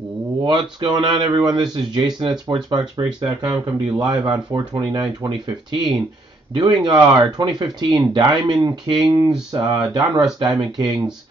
What's going on, everyone? This is Jason at SportsBoxBreaks.com coming to you live on 429 2015. Doing our 2015 Diamond Kings, uh, Donruss Diamond Kings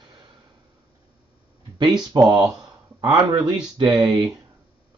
baseball on release day.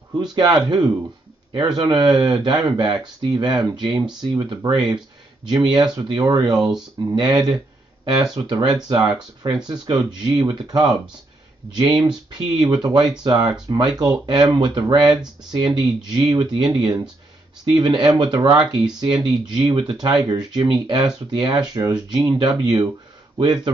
Who's got who? Arizona Diamondbacks, Steve M, James C with the Braves, Jimmy S with the Orioles, Ned S with the Red Sox, Francisco G with the Cubs. James P. with the White Sox, Michael M. with the Reds, Sandy G. with the Indians, Stephen M. with the Rockies, Sandy G. with the Tigers, Jimmy S. with the Astros, Gene W. with the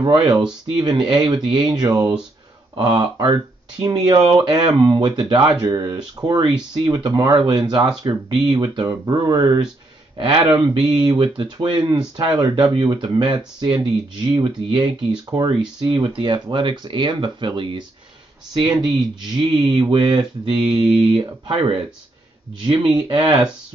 Royals, Stephen A. with the Angels, uh, Artemio M. with the Dodgers, Corey C. with the Marlins, Oscar B. with the Brewers, Adam B with the Twins, Tyler W with the Mets, Sandy G with the Yankees, Corey C with the Athletics and the Phillies, Sandy G with the Pirates, Jimmy S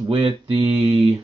with the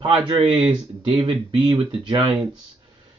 Padres, David B with the Giants,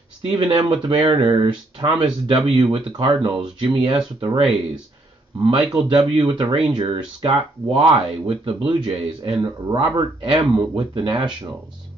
Stephen M with the Mariners, Thomas W with the Cardinals, Jimmy S with the Rays, Michael W. with the Rangers, Scott Y. with the Blue Jays, and Robert M. with the Nationals.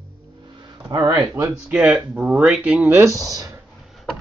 All right, let's get breaking this.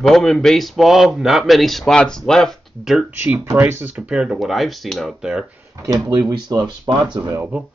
Bowman Baseball, not many spots left. Dirt cheap prices compared to what I've seen out there. Can't believe we still have spots available.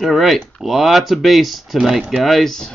All right, lots of base tonight, guys.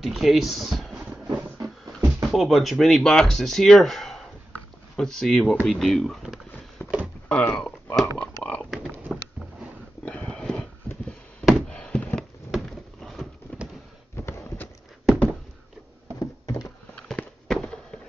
empty case. Whole bunch of mini boxes here. Let's see what we do. Oh, wow, wow, wow.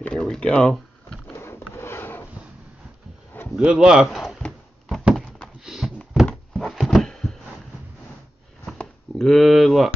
Here we go. Good luck. Good luck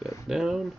that down.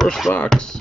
First box.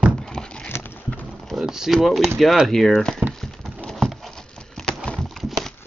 Let's see what we got here.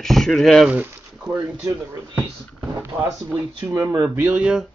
Should have, according to the release, possibly two memorabilia.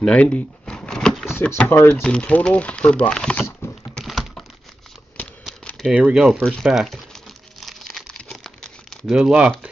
Ninety six cards in total per box. Okay, here we go. First pack. Good luck.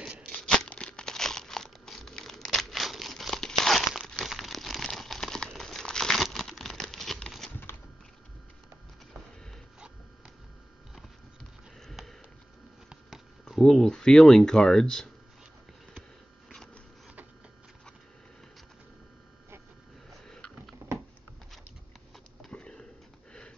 Cool feeling cards.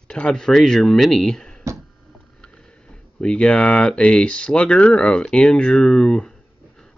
Todd Frazier mini. We got a slugger of Andrew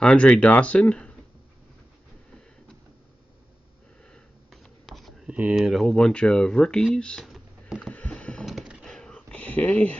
Andre Dawson. And a whole bunch of rookies. Okay.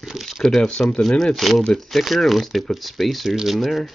This could have something in it. It's a little bit thicker unless they put spacers in there.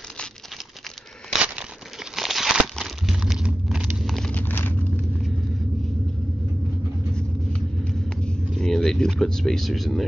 Yeah, they do put spacers in there.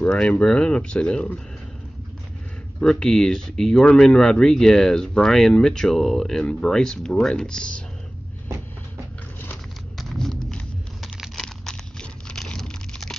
Ryan Braun, upside down. Rookies, Yorman Rodriguez, Brian Mitchell, and Bryce Brentz.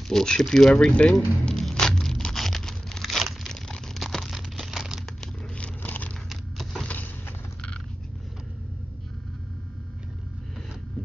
We'll ship you everything.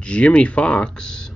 Jimmie Foxx.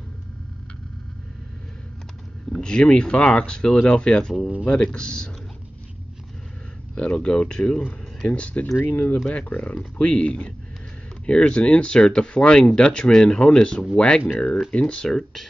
Jimmie Foxx, Philadelphia Athletics. That'll go to. Hence the green in the background. Puig. Here's an insert. The Flying Dutchman Honus Wagner insert.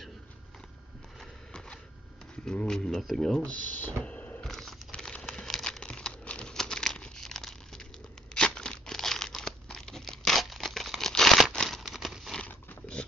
Mm, nothing else.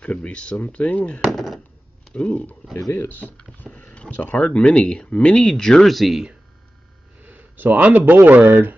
Could be something. Ooh, it is. It's a hard mini. Mini jersey. So on the board,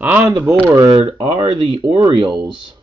on the board are the Orioles.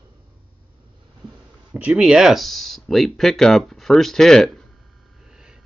Jimmy S. Late pickup. First hit.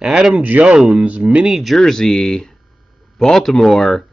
Adam Jones. Mini jersey. Baltimore.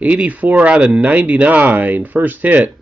84 out of 99. First hit.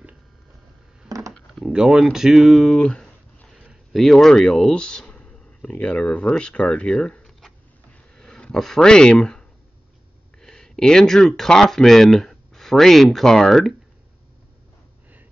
Going to the Orioles. We got a reverse card here. A frame. Andrew Kaufman frame card.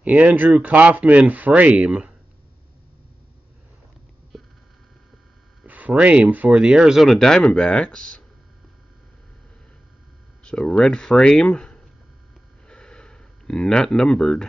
Andrew Kaufman frame. Frame for the Arizona Diamondbacks. So red frame. Not numbered.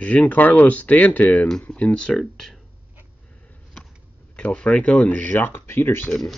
Giancarlo Stanton, insert. Cal Franco and Joc Pederson.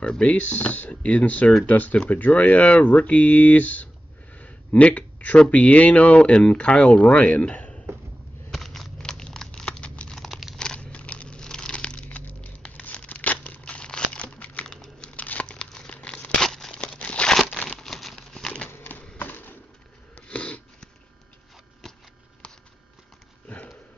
Our base, insert Dustin Pedroia, rookies, Nick Tropiano, and Kyle Ryan.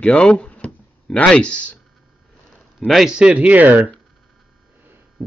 Go. Nice. Nice hit here.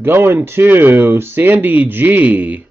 Going to Sandy G.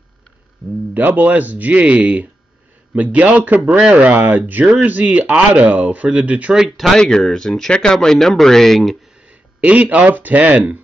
Double SG. Miguel Cabrera, Jersey Auto for the Detroit Tigers. And check out my numbering 8 of 10.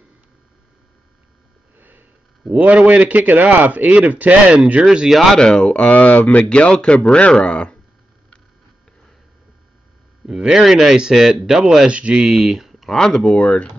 What a way to kick it off. 8 of 10, Jersey Auto of Miguel Cabrera. Very nice hit. Double SG on the board.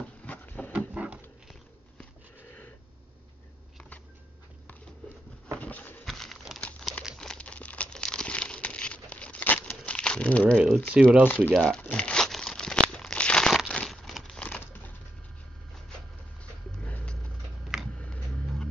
All right, let's see what else we got.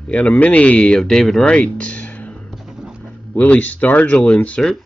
We got a mini of David Wright. Willie Stargell insert.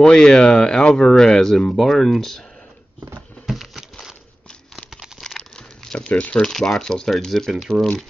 Moya Alvarez and Barnes. After his first box, I'll start zipping through them.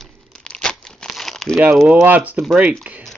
We got lots to break.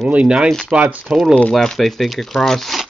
Only nine spots total left, I think, across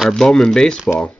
our Bowman baseball.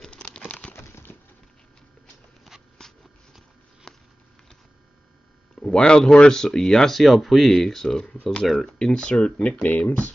Wild Horse Yasiel Puig, so those are insert nicknames.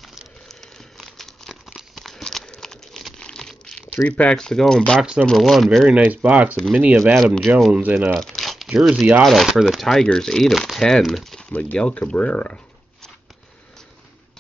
Three packs to go in box number one. Very nice box. A mini of Adam Jones and a jersey auto for the Tigers. 8 of 10. Miguel Cabrera.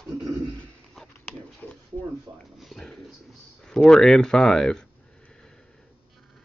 Yeah, four and five on the cases. 4 and 5.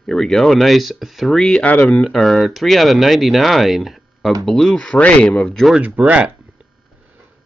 Here we go. A nice 3 out of or 3 out of 99. A blue frame of George Brett.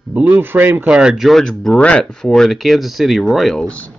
Blue frame card George Brett for the Kansas City Royals.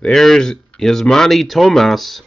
There's Yasmany Tomas.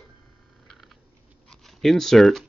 Insert.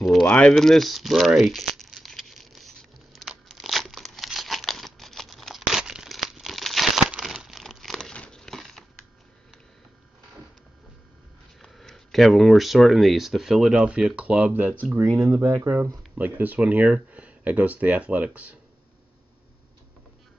Live in this break. Kevin, when we're sorting these, the Philadelphia club that's green in the background, like this one here, that goes to the Athletics.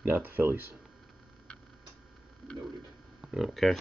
Not the Phillies. Okay.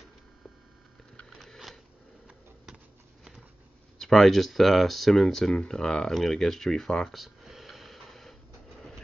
It's probably just uh, Simmons and uh, I'm gonna guess Jimmie Foxx.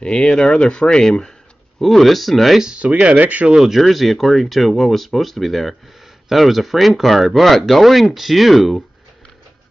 And our other frame. Ooh, this is nice. So we got an extra little jersey according to what was supposed to be there. Thought it was a frame card, but going to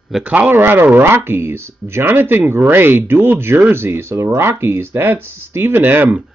the Colorado Rockies, Jonathan Gray dual jersey. So the Rockies, that's Stephen M.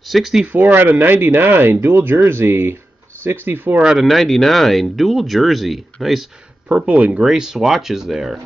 64 out of 99 dual jersey. 64 out of 99 dual jersey. Nice purple and gray swatches there.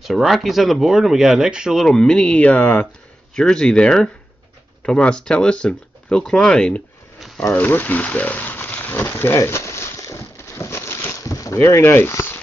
So Rockies on the board, and we got an extra little mini uh, jersey there. Tomas Telis and Phil Klein are rookies there. Okay. Very nice.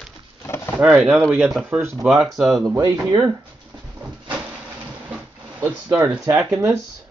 All right, now that we got the first box out of the way here, let's start attacking this.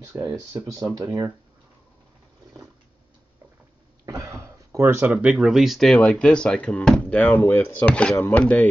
Just got a sip of something here. Of course, on a big release day like this, I come down with something on Monday.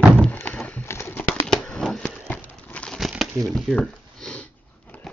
Even hear.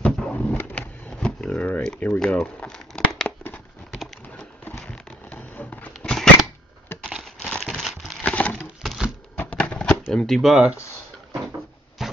All right, here we go. Empty box.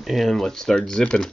And let's start zipping.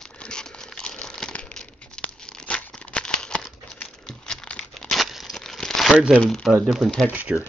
Cards have a different texture.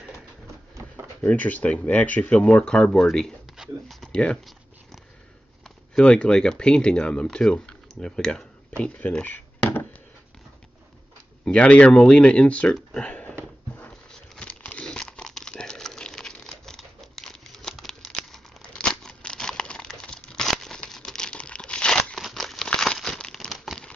They're interesting. They actually feel more cardboardy. Yeah. Feel like like a painting on them too. They have like a paint finish. Yadier Molina insert.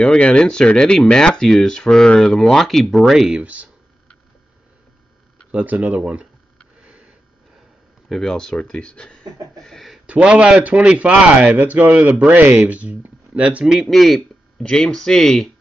Go. We got an insert. Eddie Mathews for the Milwaukee Braves. That's another one. Maybe I'll sort these. 12 out of 25. Let's go to the Braves. That's Meep Meep. James C.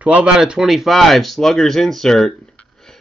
12 out of 25. Sluggers insert.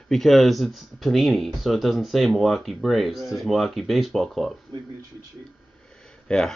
Because it's Panini, so it doesn't say Milwaukee Braves. It says Milwaukee Baseball Club. Make me a cheat sheet. Yeah.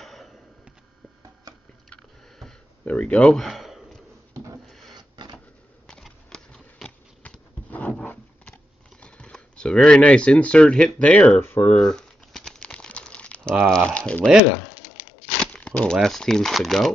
There we go. So very nice insert hit there for uh, Atlanta. Well, last teams to go.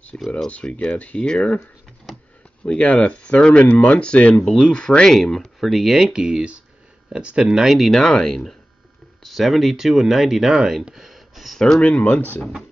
see what else we get here. We got a Thurman Munson blue frame for the Yankees. That's to 99. 72 and 99. Thurman Munson.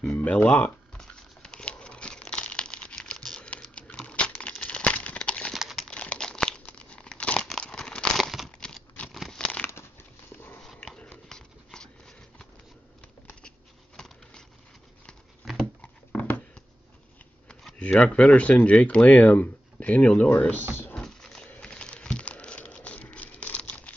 Mel Ott. Joc Pederson, Jake Lamb, Daniel Norris.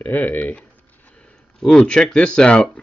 Okay. Ooh, check this out.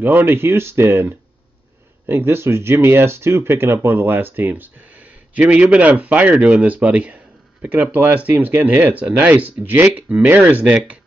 Going to Houston. I think this was Jimmy S2 picking up one of the last teams. Jimmy, you've been on fire doing this, buddy. Picking up the last teams, getting hits. A nice Jake Marisnick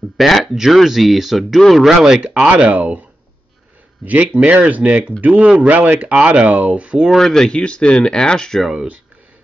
bat jersey. So dual relic auto. Jake Marisnick dual relic auto for the Houston Astros.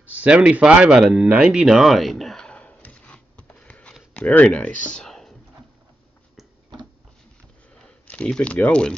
75 out of 99. Very nice. Keep it going.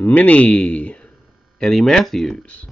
Mini Eddie Mathews.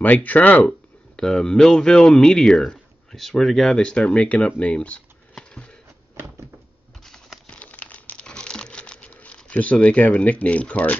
Mike Trout, the Millville Meteor. I swear to God, they start making up names. Just so they can have a nickname card.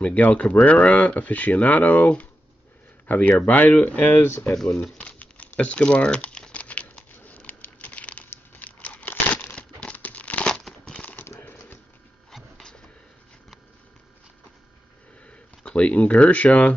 Miguel Cabrera, aficionado. Javier Baez, Edwin Escobar. Clayton Kershaw.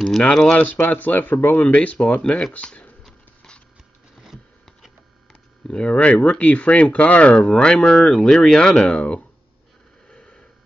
Not a lot of spots left for Bowman Baseball up next. All right, rookie frame car of Rymer Liriano.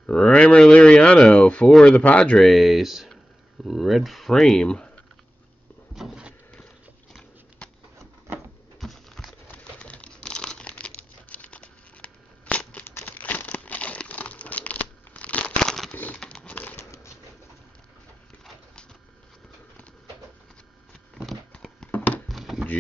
Rymer Liriano for the Padres. Red frame.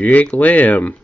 Jake Lamb.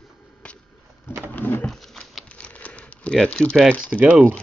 We got two packs to go.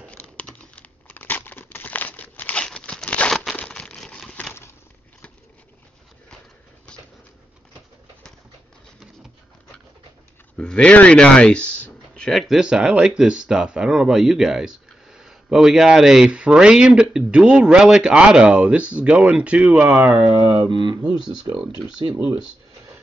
Very nice. Check this out. I like this stuff. I don't know about you guys. But we got a framed dual relic auto. This is going to our um, who's this going to? St. Louis.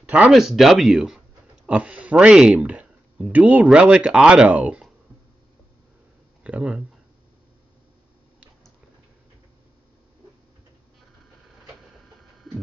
Thomas W. A framed dual relic auto. Come on.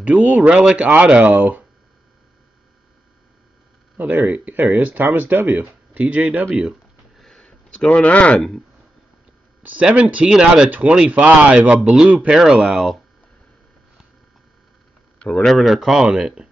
Dual relic auto. Oh, there he, there he is. Thomas W. TJW. What's going on? 17 out of 25, a blue parallel. Or whatever they're calling it.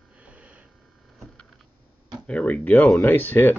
There we go. Nice hit.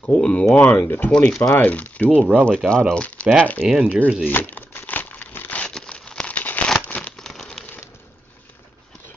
Kolten Wong to 25, dual relic auto, bat and jersey.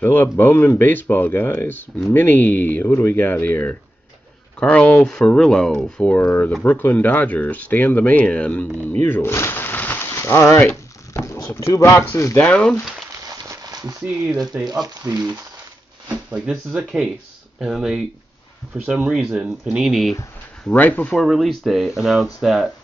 Philip Bowman baseball, guys. Mini. Who do we got here? Carl Furillo for the Brooklyn Dodgers. Stan the man, Musial. All right. So two boxes down. You see that they up these. Like this is a case, and then they, for some reason, Panini, right before release day, announced that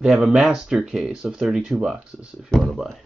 they have a master case of 32 boxes if you want to buy.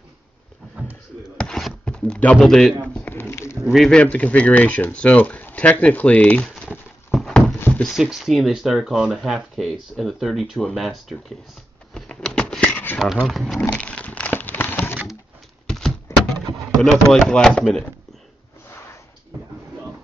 So they, like, Doubled it, revamped the configuration. revamped the configuration. So technically, the 16 they started calling a half case, and the 32 a master case. Uh huh. But nothing like the last minute. Yeah, well,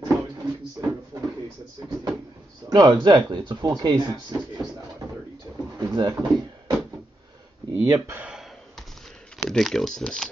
it's always been considered a full case at 16. So No, exactly. It's a full case. It's Master case now at 32. exactly. Yep. Ridiculousness.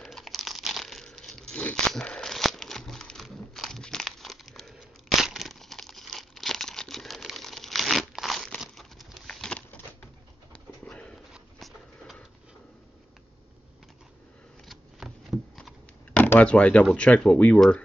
Well, that's why I double checked what we were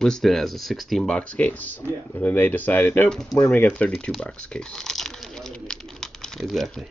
listed as a 16 box case. Yeah. And then they decided, nope, we're going to make a 32 box case. Why would it make it easier? Exactly.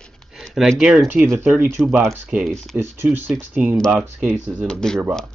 And I guarantee the 32 box case is two 16 box cases in a bigger box.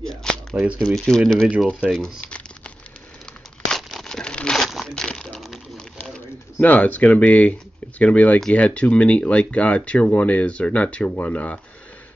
Yeah. Like it's going to be two individual things. you get the interest down or anything like that, right? It's- No, it's going to be it's going to be like you had two mini like uh tier 1 is or not tier 1 uh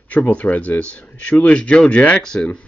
triple threads is. Shoeless Joe Jackson.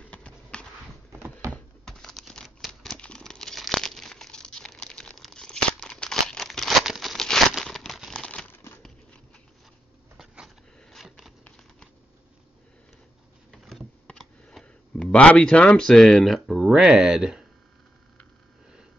Bobby Thomson, red.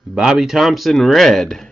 Bobby Thomson, red.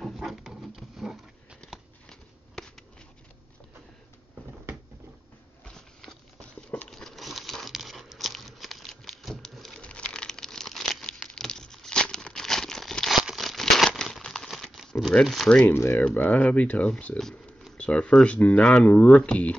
Red frame there, Bobby Thomson. So our first non-rookie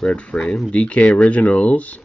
red frame, DK Originals.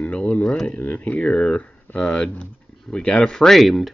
Nolan Ryan. And here, uh, a framed,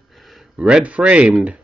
red framed,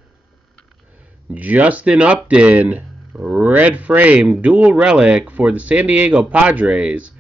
Justin Upton, red framed, dual relic for the San Diego Padres,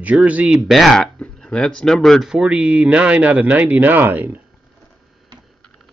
jersey bat. That's numbered 49 out of 99.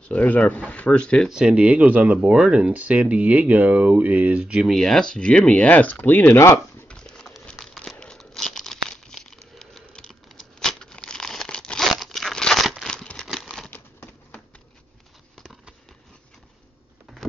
So there's our first hit. San Diego's on the board, and San Diego is Jimmy S. Jimmy S. cleaning up.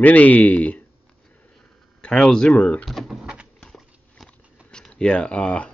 Mini. Kyle Zimmer. Yeah, uh,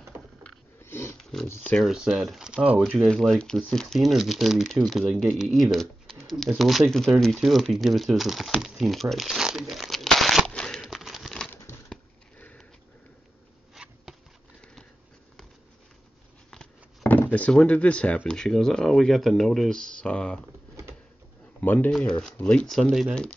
as Sarah said, oh, would you guys like the 16 or the 32? Because I can get you either. I said, we'll take the 32 if you give it to us at the 16 price. I said, when did this happen? She goes, oh, we got the notice uh, Monday or late Sunday night.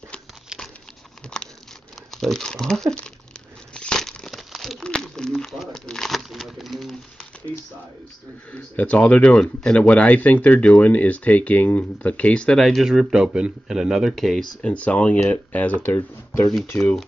They're introducing. That's all they're doing. And what I think they're doing is taking the case that I just ripped open and another case and selling it as a third 32.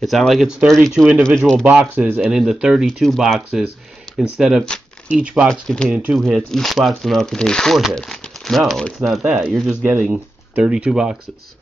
It's not like it's 32 individual boxes, and in the 32 boxes, instead of each box containing two hits, each box will now contain four hits. No, it's not that. You're just getting 32 boxes.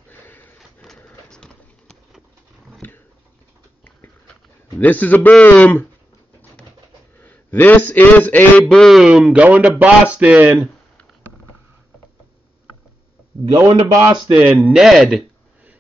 This is a boom. This is a boom. Going to Boston. Going to Boston. Ned.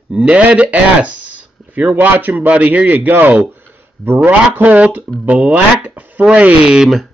Ned S. If you're watching, buddy, here you go. Brock Holt Black Frame.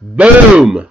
Boom.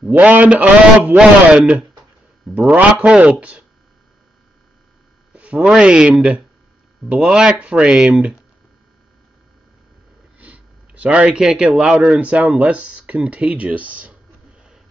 One of one. Brock Holt. Framed. Black framed. Sorry, can't get louder and sound less contagious.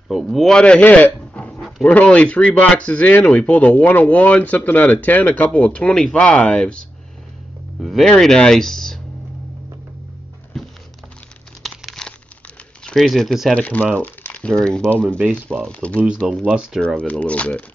But what a hit! We're only three boxes in, and we pulled a 101, something out of 10, a couple of 25s. Very nice. It's crazy that this had to come out during Bowman baseball to lose the luster of it a little bit.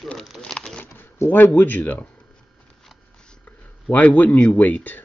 Sure, correct. Well, why would you though? Why wouldn't you wait?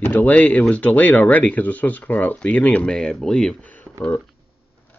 You delay. It was delayed already because it was supposed to come out beginning of May, I believe, or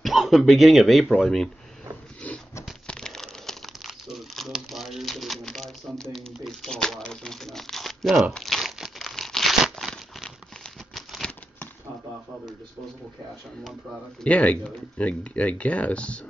beginning of April. I mean, So those buyers that are going to buy something baseball wise aren't going to no. pop off other disposable cash on one product. Yeah, other. I, I guess.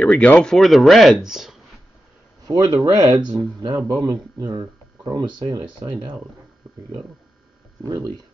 Here we go for the Reds. For the Reds, and now Bowman or Chrome is saying I signed out. There we go. Really.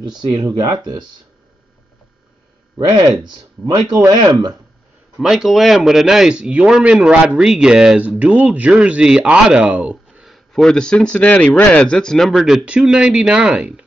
Just seeing who got this. Reds, Michael M. Michael M. with a nice Yorman Rodriguez dual jersey auto for the Cincinnati Reds. That's numbered to 299.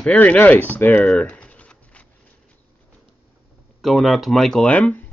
Very nice there. Going out to Michael M.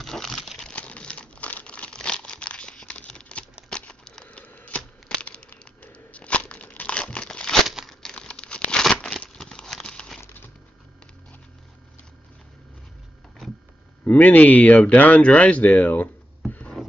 Mini of Don Drysdale.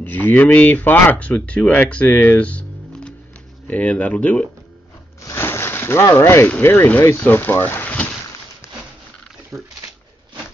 Jimmie Foxx with two X's. And that'll do it. All right, very nice so far.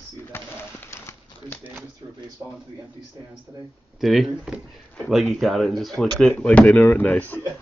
See that uh, Chris Davis threw a baseball into the empty stands today? Did he? Like he got it and just flicked it, like they know it. Nice. Yeah.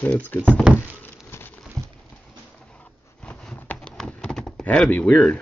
That's good stuff. Had to be weird.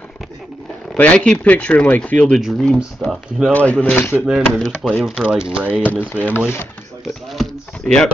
Like I keep picturing like Field of Dreams stuff, you know, like when they're sitting there and they're just playing for like Ray and his family. Like silence. Yep.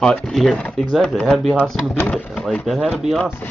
Uh, here, exactly. It had to be awesome to be there. Like that had to be awesome.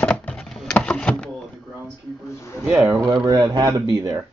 Yeah, or whoever had had to be there.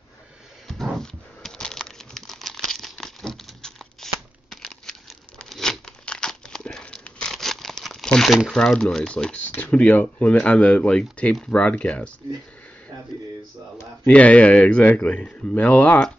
Pumping crowd noise like studio when they, on the like taped broadcast. Happy uh. Yeah, yeah, yeah, exactly. Mel Ott.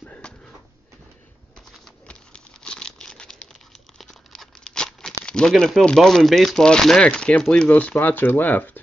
Looking to fill Bowman baseball up next. Can't believe those spots are left.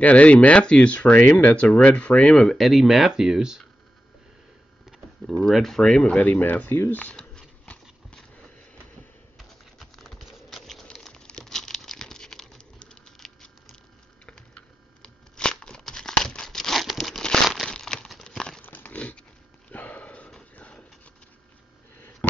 Got Eddie Mathews framed. That's a red frame of Eddie Mathews. Red frame of Eddie Mathews.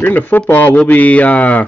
You're into football, we'll be uh,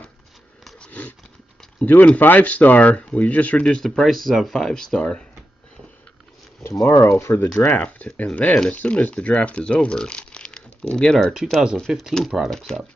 doing five star. We just reduced the prices on five star tomorrow for the draft, and then as soon as the draft is over, we'll get our 2015 products up.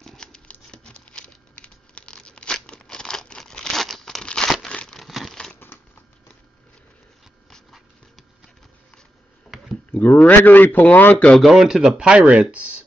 Gregory Polanco going to the Pirates.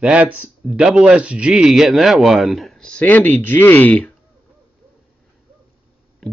That's double SG getting that one. Sandy G.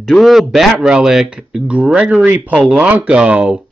Dual bat relic. Gregory Polanco.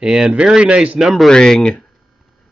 And very nice numbering.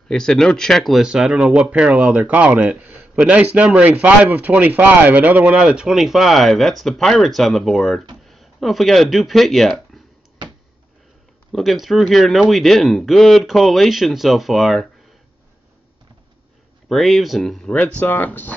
They said no checklist, so I don't know what parallel they're calling it. But nice numbering, 5 of 25. Another one out of 25. That's the Pirates on the board. I don't know if we got a dupe hit yet. Looking through here, no, we didn't. Good collation so far. Braves and Red Sox,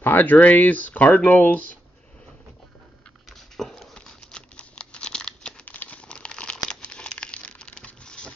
Padres, Cardinals.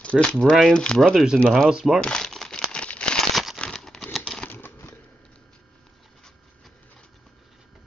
Kris Bryant's brothers in the house, Mark.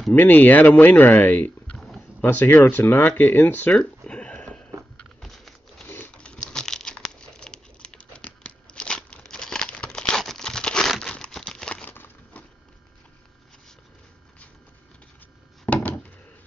Mini Adam Wainwright. Masahiro Tanaka insert.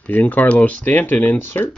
Giancarlo Stanton insert.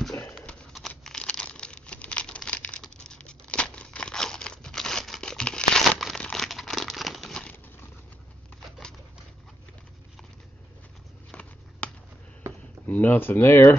Nothing there.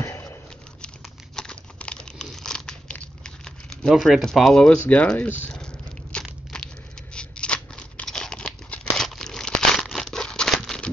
Don't forget to follow us, guys.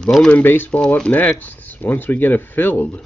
Bowman Baseball up next once we get it filled.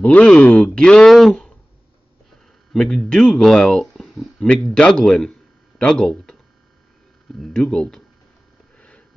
Blue, Gil McDougall, McDouglin, Dougled, Dougled,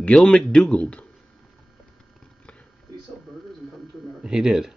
Gil McDougald. Do you sell burgers and come to America? He did.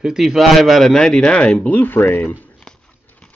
55 out of 99, blue frame.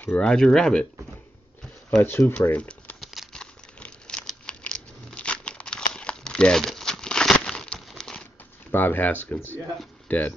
Roger Rabbit. That's who framed. Dead. Bob Haskins. Yeah. Dead.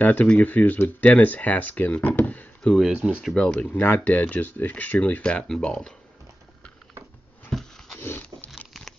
Not to be confused with Dennis Haskin, who is Mr. Belding. Not dead, just extremely fat and bald.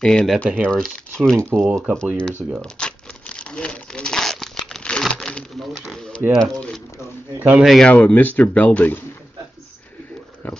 And at the Harris swimming pool a couple of years ago. Yeah, so it was, it was a promotion. They Yeah. Come, hang out with Mr. Belding. Yes, they were.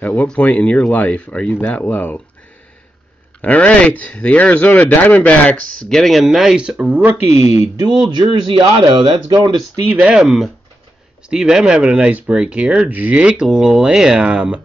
At what point in your life are you that low? All right, the Arizona Diamondbacks getting a nice rookie dual jersey auto. That's going to Steve M. Steve M having a nice break here. Jake Lamb,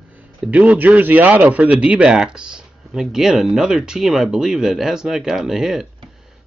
dual jersey auto for the D-backs. And again, another team I believe that has not gotten a hit.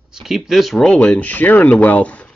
Let's keep this rolling, sharing the wealth.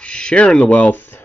Sharing the wealth.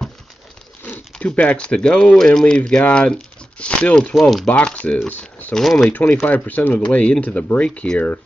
Two packs to go, and we've got still 12 boxes. So we're only 25% of the way into the break here.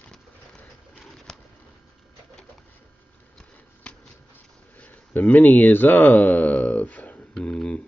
The mini is of N-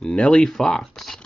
Nellie Fox.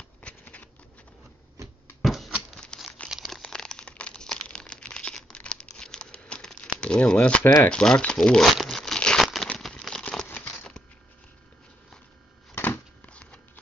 And last pack, box four.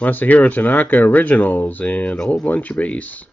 Masahiro Tanaka originals and a whole bunch of base.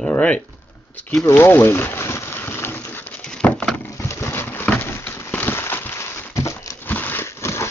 All right, let's keep it rolling.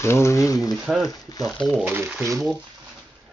You know what we need? We need to kind of hit the hole in the table,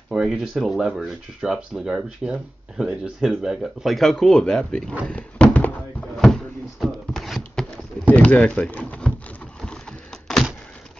or I could just hit a lever and it just drops in the garbage can, and then just hit it back up. Like, how cool would that be? Like uh, Caribbean Stud. Yeah, exactly.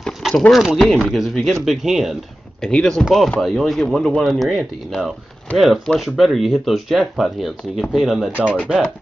It's a horrible game because if you get a big hand and he doesn't qualify, you only get one to one on your ante. Now, man, a flush or better, you hit those jackpot hands and you get paid on that dollar bet.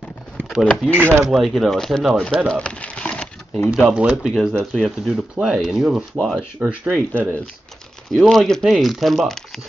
But if you have like you know a ten dollar bet up and you double it because that's what you have to do to play, and you have a flush or straight that is, you only get paid ten bucks.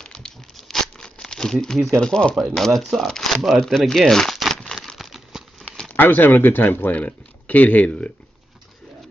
'Cause he, he's got to qualify. Now that sucks. But then again, I was having a good time playing it. Kate hated it. Yeah.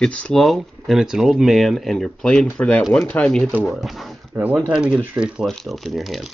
It's slow and it's an old man, and you're playing for that one time you hit the royal, and at one time you get a straight flush dealt in your hand.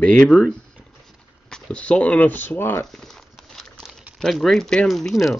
Babe Ruth, the Sultan of SWAT, that great Bambino.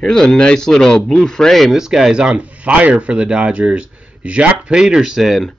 Here's a nice little blue frame. This guy's on fire for the Dodgers. Joc Pederson,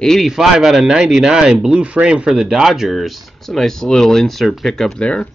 85 out of 99, blue frame for the Dodgers. It's a nice little insert pickup there.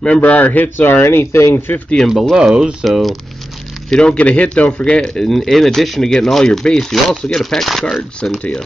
Remember, our hits are anything 50 and below, so if you don't get a hit, don't forget, in, in addition to getting all your base, you also get a pack of cards sent to you.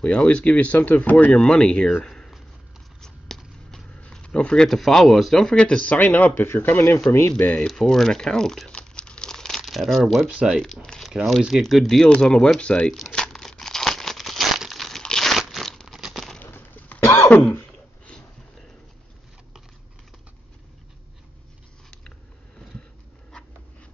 We always give you something for your money here. Don't forget to follow us. Don't forget to sign up if you're coming in from eBay for an account at our website. You can always get good deals on the website.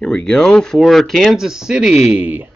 Here we go for Kansas City.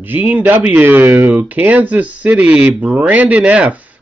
Gene W. Kansas City. Brandon F.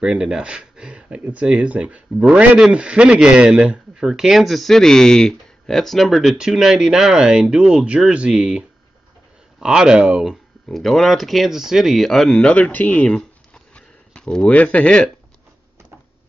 Brandon F. I can say his name. Brandon Finnegan for Kansas City. That's numbered to 299. Dual jersey. Auto. Going out to Kansas City. Another team with a hit.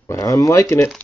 I'm liking it.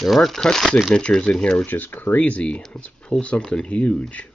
There are cut signatures in here, which is crazy. Let's pull something huge.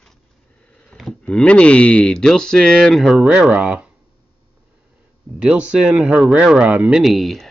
Mini Dilson Herrera. Dilson Herrera Mini.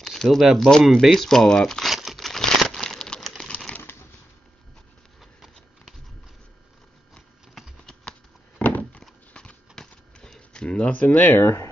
Let's fill that Bowman baseball up. Nothing there.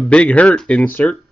The big hurt insert.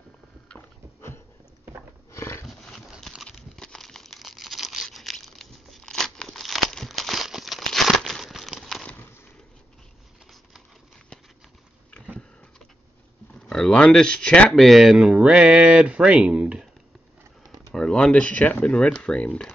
Aroldis Chapman red framed. Aroldis Chapman red framed.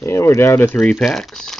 And we're down to three packs.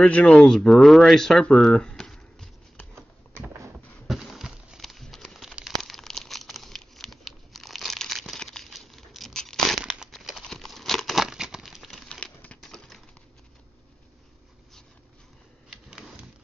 Originals Bryce Harper.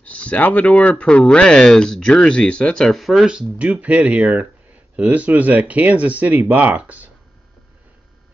Salvador Perez jersey. So that's our first dupe hit here. So this was a Kansas City box.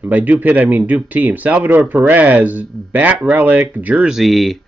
And by dupe hit, I mean dupe team. Salvador Perez, bat relic jersey.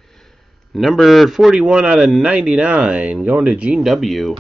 Number 41 out of 99. Going to Gene W.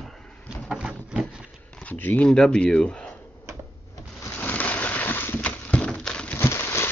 Gene W.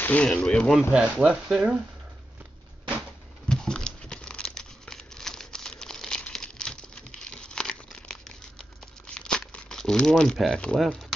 And we have one pack left there. One pack left.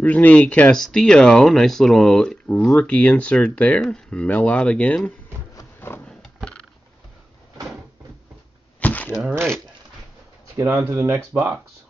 Rusney Castillo, nice little rookie insert there. Mel Ott again. All right, let's get on to the next box.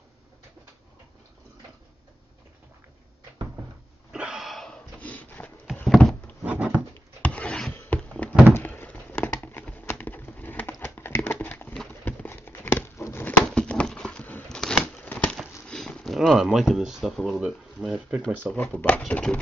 I don't know, I'm liking this stuff a little bit. I might have to pick myself up a box or two.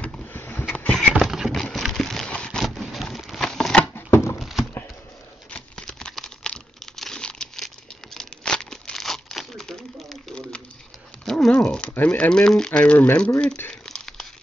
Three seventy-five, or what is this? I don't know. I mean, I mean, I remember it.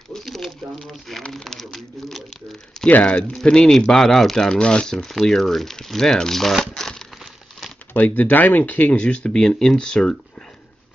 Wasn't the old Donruss line kind of a redo, like they're Yeah, Panini bought out Donruss and Fleer and them, but like the Diamond Kings used to be an insert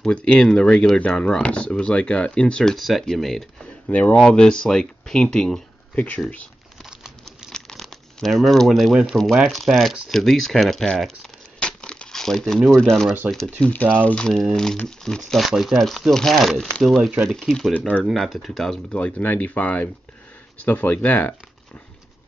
within the regular Donruss. It was like a insert set you made, and they were all this like painting pictures. And I remember when they went from wax packs to these kind of packs, like the newer Donruss, like the 2000 and stuff like that, still had it. Still like tried to keep with it, or not the 2000, but like the 95 stuff like that.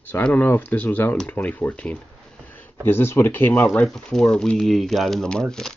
So I don't know if this was out in 2014 because this would have came out right before we got in the market.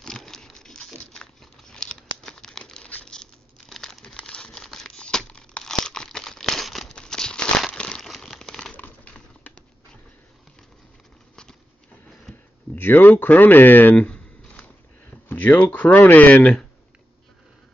Joe Cronin. Joe Cronin.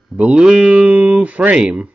Blue frame.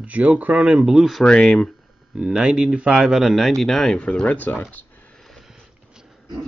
Joe Cronin blue frame. 95 out of 99 for the Red Sox. Yeah,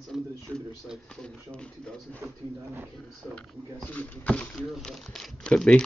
some of the distributor sites showing 2015 Diamond so I'm guessing it was a year of that. Could be.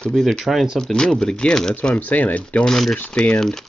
Could be they're trying something new, but again, that's what I'm saying. I don't understand.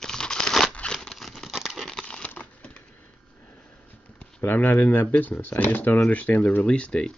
But I'm not in that business. I just don't understand the release date.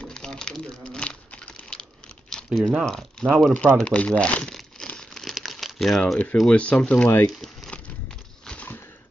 You're a top spender, I don't. But you're not. Not with a product like that. You know, if it was something like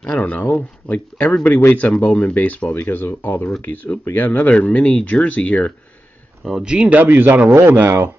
I don't know, like everybody waits on Bowman baseball because of all the rookies. Oop, we got another mini jersey here. Well, Gene W's on a roll now.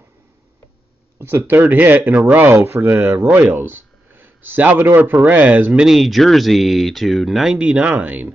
That's the third hit in a row for the Royals. Salvador Perez mini jersey to 99.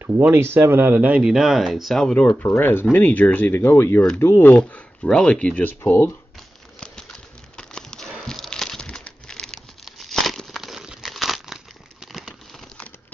27 out of 99. Salvador Perez mini jersey to go with your dual relic you just pulled.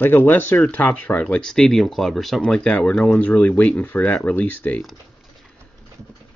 Like a lesser Topps product, like Stadium Club or something like that, where no one's really waiting for that release date.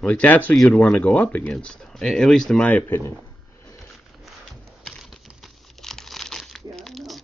Like that's what you'd want to go up against, at least in my opinion. Yeah, I don't know.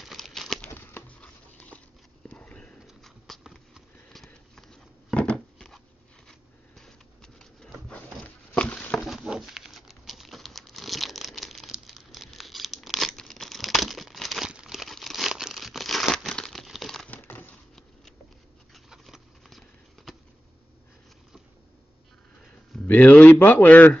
Billy Butler.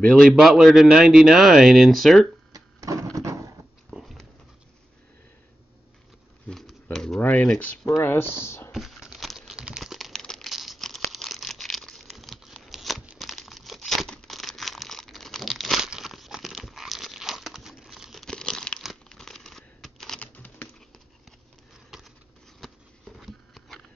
Billy Butler to 99. Insert. The Ryan Express.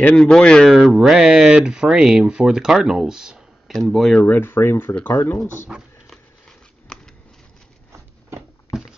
Ken Boyer red frame for the Cardinals. Ken Boyer red frame for the Cardinals.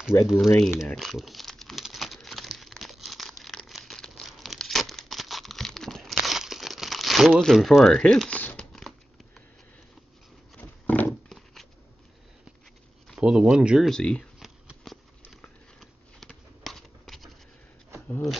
Red rain, actually. Still looking for our hits. Pull the one jersey.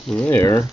There.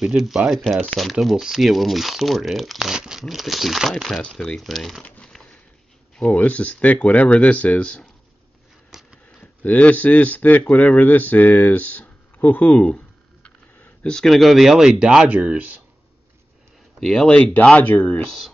We did bypass something. We'll see it when we sort it. But I don't think we bypassed anything. Oh, this is thick, whatever this is. This is thick, whatever this is. Hoo hoo. This is going to go to the LA Dodgers. The LA Dodgers.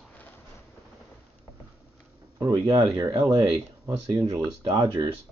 What do we got here? LA, Los Angeles Dodgers.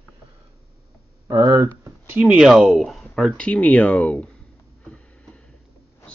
Artemio. Artemio.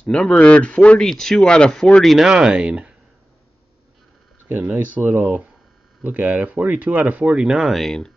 Numbered 42 out of 49. Let's get a nice little look at it. 42 out of 49.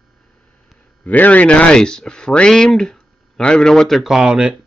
Very nice. Framed. I don't even know what they're calling it.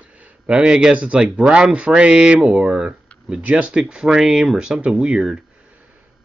But I mean, I guess it's like brown frame or majestic frame or something weird.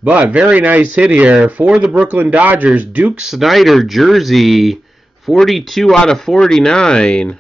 But very nice hit here for the Brooklyn Dodgers. Duke Snider jersey. 42 out of 49.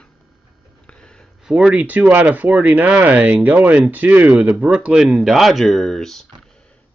42 out of 49 going to the Brooklyn Dodgers.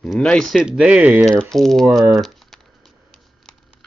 Nice hit there for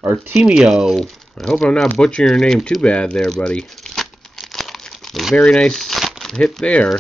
Artemio. I hope I'm not butchering your name too bad there, buddy. A very nice hit there.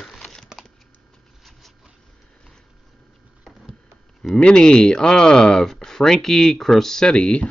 Mini of Frankie Crosetti.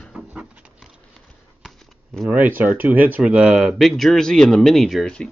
Alright, so our two hits were the big jersey and the mini jersey.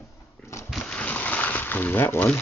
And that one.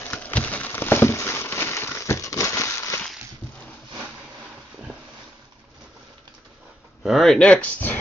Alright, next.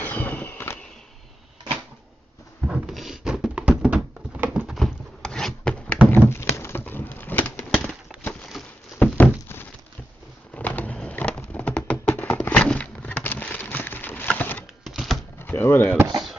Coming at us.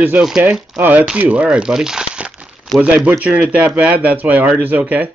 Art is okay? Oh, that's you. All right, buddy. Was I butchering it that bad? That's why art is okay?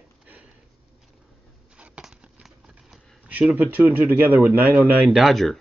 Should have put two and two together with 909 Dodger.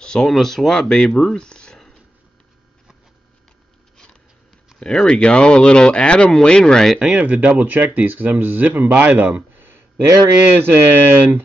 Sultan of SWAT, Babe Ruth. There we go. A little Adam Wainwright. I'm going to have to double check these because I'm zipping by them. There is an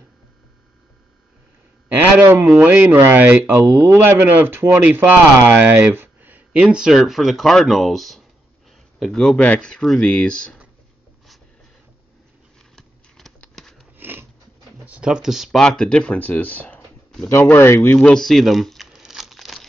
Adam Wainwright, 11 of 25 insert for the Cardinals. To go back through these. It's tough to spot the differences. But don't worry, we will see them.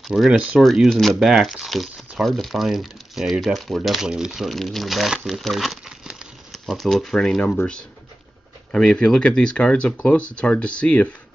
We're going to sort using the backs because it's hard to find. Yeah, you're def we're definitely going to be sorting using the backs of the cards. We'll have to look for any numbers. I mean, if you look at these cards up close, it's hard to see if...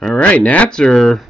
Alright, Nats are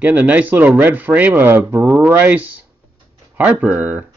getting a nice little red frame of Bryce Harper.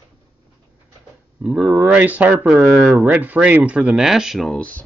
Bryce Harper, red frame for the Nationals.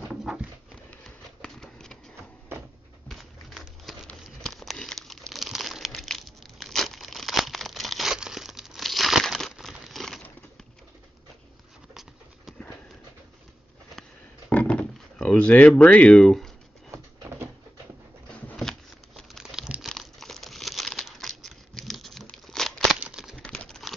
Jose Abreu.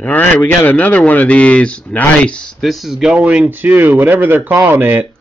All right, we got another one of these. Nice. This is going to whatever they're calling it.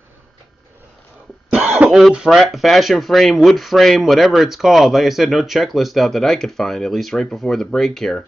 Old fra- fashion frame, wood frame, whatever it's called. Like I said, no checklist out that I could find, at least right before the break here.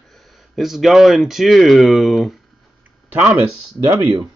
This is going to Thomas W.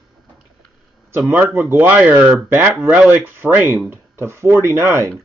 It's a Mark McGwire bat relic framed to 49.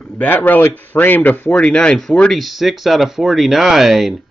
Bat relic framed to 49. 46 out of 49.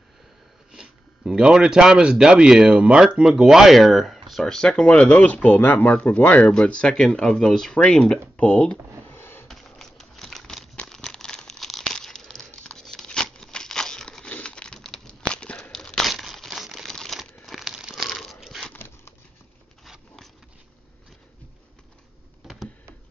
I'm going to Thomas W. Mark McGwire. Our second one of those pulled. Not Mark McGwire, but second of those framed pulled.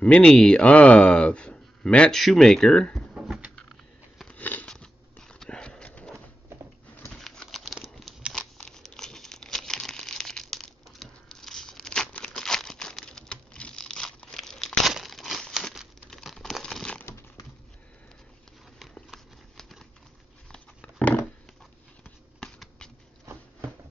Mini of Matt Shoemaker.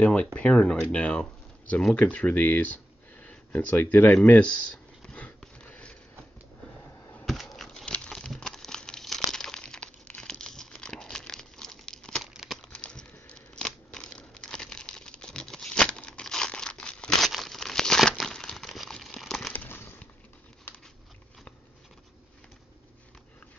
See, I'm like paranoid I'm looking through these. It's like, did I miss?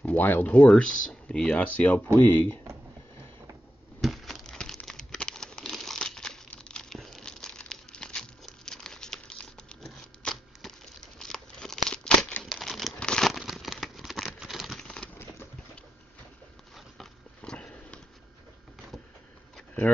Wild Horse, Yasiel Puig.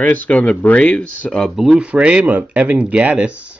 Let's go on the Braves. A blue frame of Evan Gattis.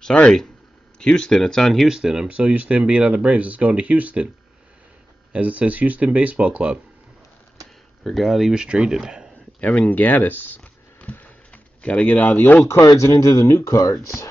Sorry, Houston. It's on Houston. I'm so used to him being on the Braves. It's going to Houston. As it says Houston Baseball Club. Forgot he was traded. Evan Gattis. Got to get out of the old cards and into the new cards.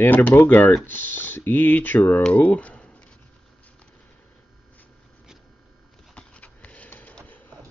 Xander Bogaerts, Ichiro.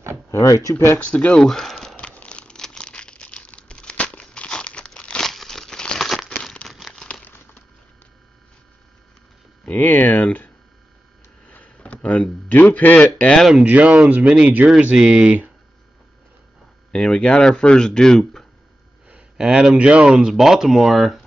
All right, two packs to go. And on dupe hit Adam Jones mini jersey. And we got our first dupe. Adam Jones, Baltimore.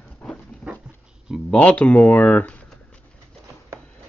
Baltimore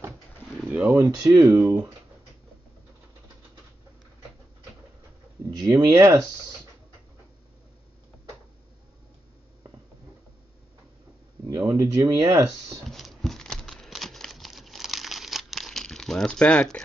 oh going to Jimmy S. Going to Jimmy S. Last pack.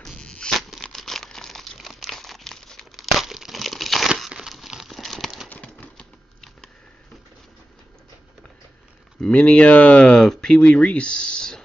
Mini of Pee Wee Reese.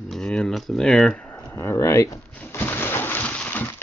And nothing there. All right.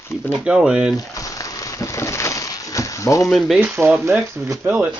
Keeping it going. Bowman Baseball up next we can fill it.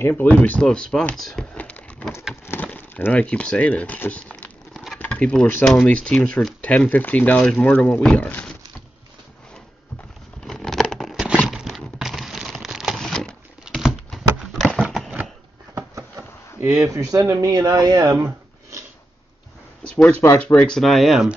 Can't believe we still have spots. I know I keep saying it. It's just people were selling these teams for 10 $15 more than what we are. If you're sending me an IM, Sports Box Breaks an IM,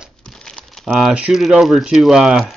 uh, shoot it over to uh,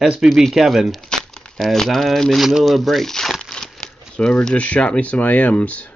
SBB Kevin as I'm in the middle of a break. So whoever just shot me some IMs,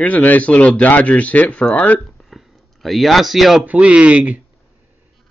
Here's a nice little Dodgers hit for Art. A Yasiel Puig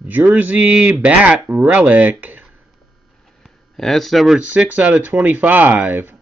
jersey bat relic. That's numbered 6 out of 25.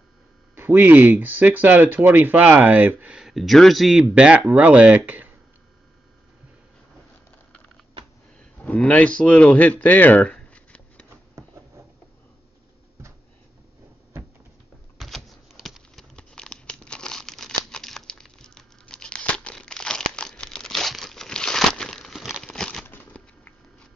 Puig, 6 out of 25. Jersey bat relic. Nice little hit there.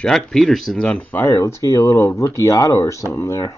Joc Pederson's on fire. Let's get you a little rookie auto or something there.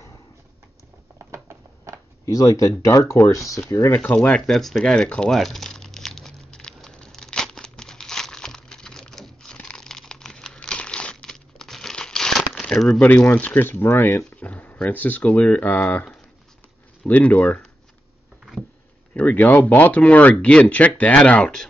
He's like the dark horse. If you're going to collect, that's the guy to collect. Everybody wants Kris Bryant. Francisco uh, Lindor. Here we go. Baltimore again. Check that out.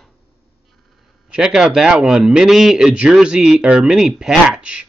Check out that one. Mini jersey or mini patch.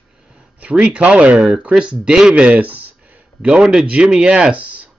Three color. Chris Davis going to Jimmy S.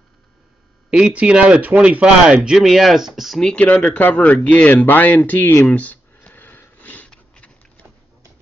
18 out of 25. Jimmy S. sneaking undercover again. Buying teams.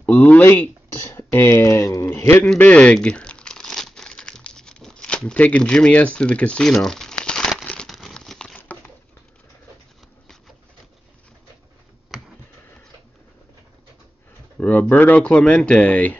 Late and hitting big. I'm taking Jimmy S. to the casino. Roberto Clemente.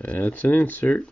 That's an insert.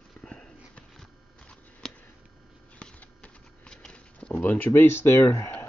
A bunch of base there.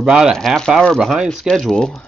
We're about a half hour behind schedule.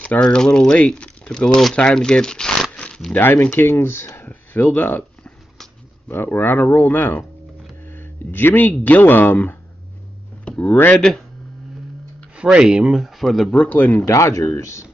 Started a little late. Took a little time to get Diamond Kings filled up. But we're on a roll now. Jimmy Gilliam, red frame for the Brooklyn Dodgers.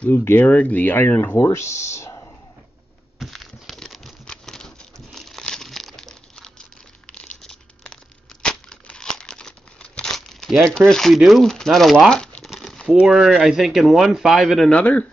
Lou Gehrig, the Iron Horse. Yeah, Chris, we do. Not a lot. Four, I think, in one, five in another.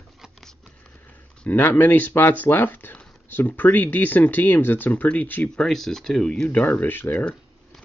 Not many spots left. Some pretty decent teams at some pretty cheap prices, too. Yu Darvish there.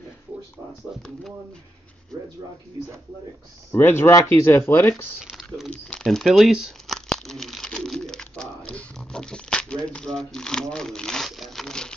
Yeah, four spots left in one. Reds, Rockies, Athletics, Reds, Rockies, Athletics, Phillies, and Phillies. and two. We have five. Reds, Rockies, Marlins, Athletics,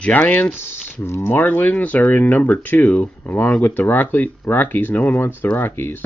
Giants. Marlins are in number two, along with the Rockies. No one wants the Rockies,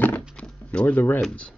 nor the Reds.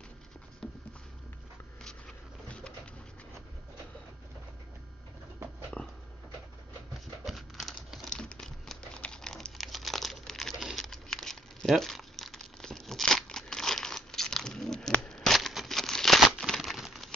Yep.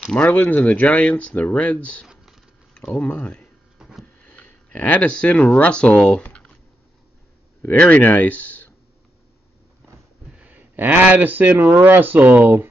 Marlins and the Giants, the Reds. Oh my. Addison Russell. Very nice. Addison Russell.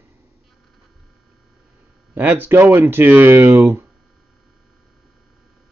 That's going to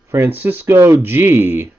Francisco G.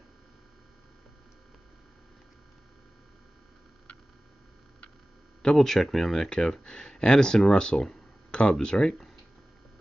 Double check me on that, Kev. Addison Russell. Cubs, right?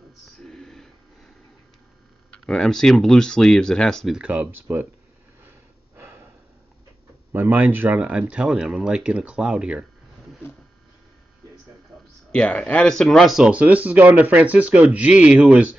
Let's see. I'm seeing blue sleeves. It has to be the Cubs, but my mind's drawn. I'm telling you, I'm like in a cloud here. Yeah, Addison Russell. So this is going to Francisco G, who is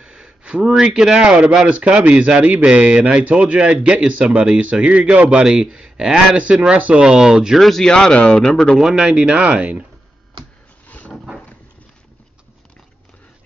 freaking out about his Cubbies on eBay, and I told you I'd get you somebody. So here you go, buddy. Addison Russell, Jersey Auto, number to 199.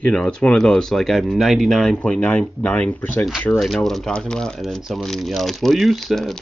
You know, it's one of those like I'm 99.99% sure I know what I'm talking about, and then someone yells, "Well, you said."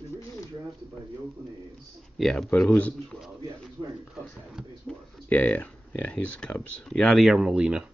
Originally drafted by the Oakland A's. Yeah, but who's 2012. Yeah, he's wearing Cubs hat in baseball. reference. Yeah, yeah, yeah. He's Cubs. Yadier Molina.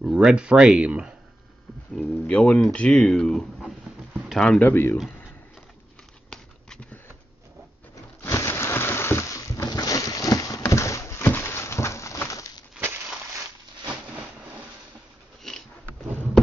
Red frame. Going to Tom W.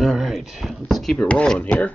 All right, let's keep it rolling here.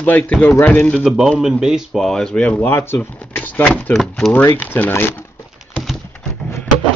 would like to go right into the Bowman baseball as we have lots of stuff to break tonight.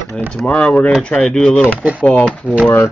And tomorrow we're going to try to do a little football for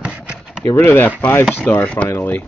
get rid of that five star finally.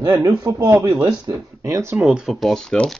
Yeah, new football will be listed. And some old football still.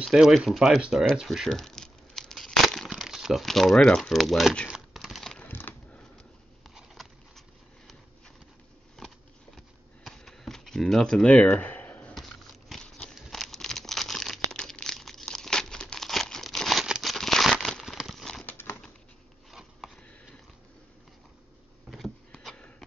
Stay away from five star, that's for sure. Stuff fell right off the ledge. Nothing there.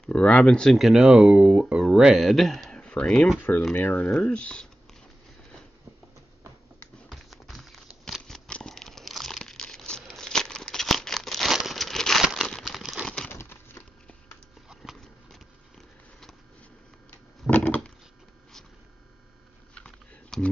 Robinson Cano red frame for the Mariners.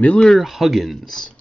Miller Huggins.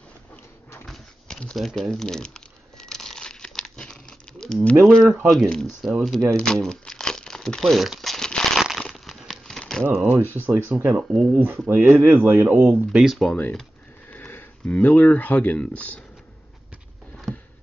What's that guy's name? Miller Huggins. That was the guy's name the player. I don't know. It's just like some kind of old, like it is like an old baseball name. Miller Huggins.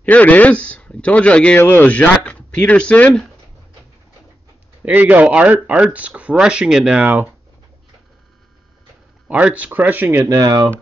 Here it is. I told you I gave you a little Joc Pederson. There you go, Art. Art's crushing it now. Art's crushing it now.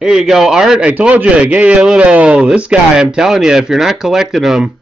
Here you go, Art. I told you, I gave you a little. This guy, I'm telling you, if you're not collecting them,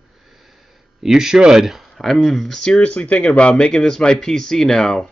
you should. I'm seriously thinking about making this my PC now.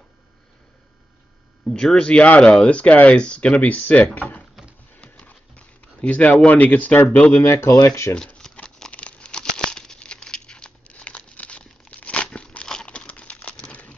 Jersey Auto. This guy's gonna be sick. He's that one you could start building that collection.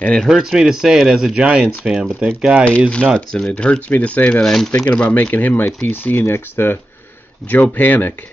And it hurts me to say it as a Giants fan, but that guy is nuts, and it hurts me to say that I'm thinking about making him my PC next to Joe Panik.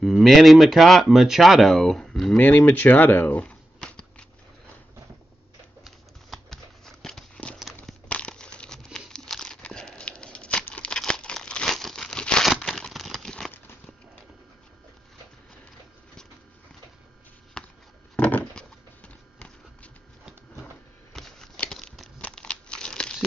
Manny Machado. Manny Machado.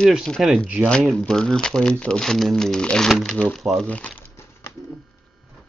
There's some kind of giant burger place open in the Edwardsville Plaza.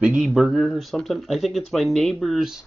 Biggie Burger or something. I think it's my neighbor's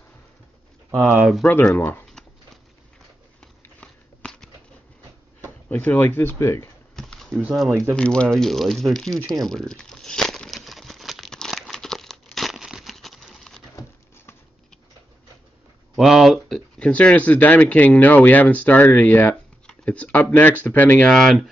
uh, brother-in-law. Like they're like this big. He was on like WYU. Like they're huge hamburgers. Well, considering this is Diamond King, no, we haven't started it yet. It's up next, depending on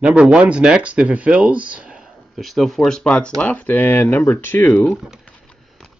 number one's next if it fills. There's still four spots left, and number two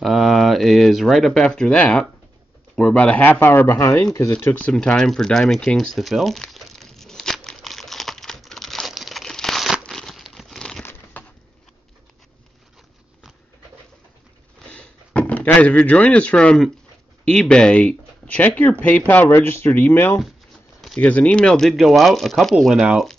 uh, is right up after that. We're about a half hour behind because it took some time for Diamond Kings to fill. Guys, if you're joining us from eBay, check your PayPal registered email because an email did go out. A couple went out,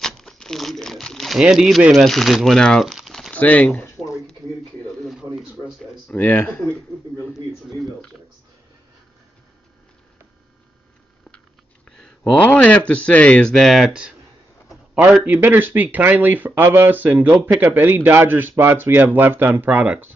and eBay messages went out saying. Express. Yeah. we really need some email checks. Well, all I have to say is that Art, you better speak kindly of us and go pick up any Dodger spots we have left on products.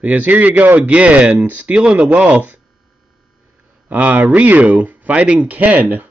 Because here you go again, stealing the wealth. Uh, Ryu fighting Ken.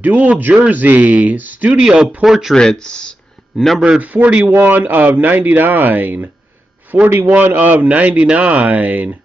Dual jersey, studio portraits, numbered 41 of 99. 41 of 99.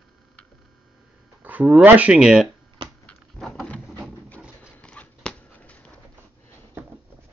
Crushing it.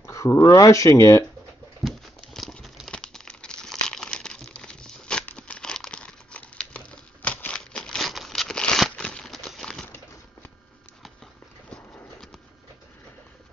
Crushing it.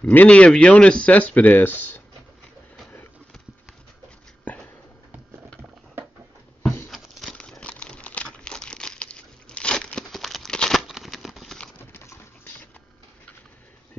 Mini of Yoenis Cespedes.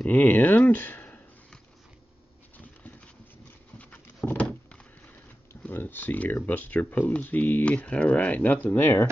And let's see here, Buster Posey. All right, nothing there.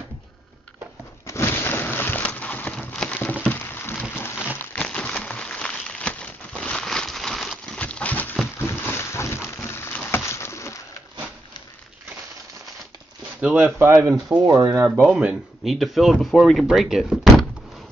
Still at five and four in our Bowman. Need to fill it before we can break it.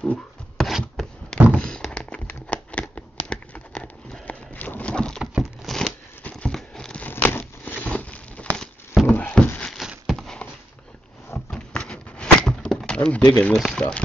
Ooh. I'm digging this stuff.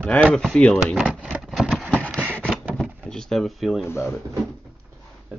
And I have a feeling, I just have a feeling about it,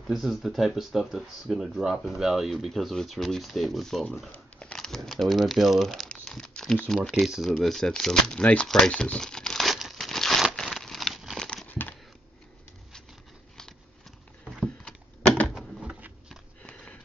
this is the type of stuff that's going to drop in value because of its release date with Bowman. And we might be able to do some more cases of this at some nice prices.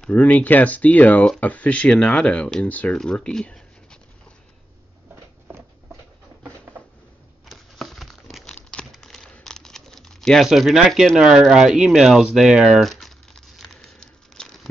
Rusney Castillo, aficionado, insert rookie. Yeah, so if you're not getting our uh, emails there,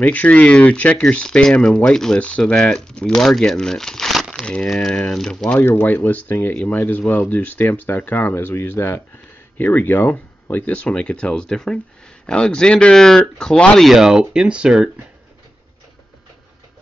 make sure you check your spam and whitelist so that you are getting it. And while you're whitelisting it, you might as well do stamps.com as we use that. Here we go. Like this one, I could tell is different. Alexander Claudio, insert.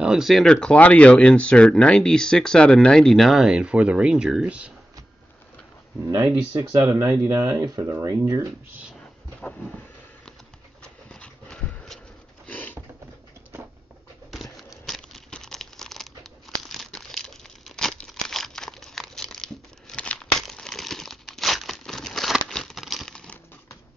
Alexander Claudio, insert. 96 out of 99 for the Rangers. 96 out of 99 for the Rangers.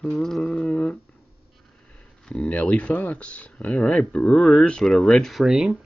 Hmm. Nellie Fox. All right, Brewers with a red frame.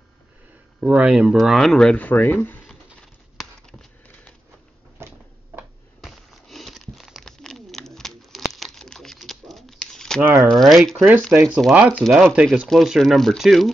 Ryan Braun, red frame. All right, Chris, thanks a lot. So that'll take us closer to number two.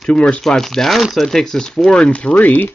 Two more spots down, so that takes us four and three.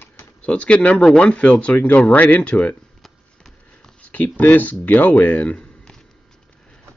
So let's get number one filled so we can go right into it. Let's keep this going.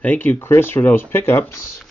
Thank you, Chris, for those pickups.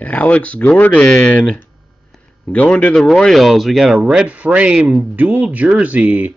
Alex Gordon going to the Royals. We got a red frame dual jersey.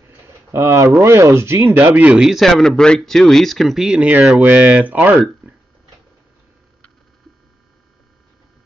Uh, Royals, Gene W. He's having a break too. He's competing here with Art.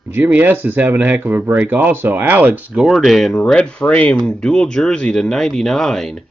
Jimmy S is having a heck of a break also. Alex Gordon, red frame dual jersey to 99.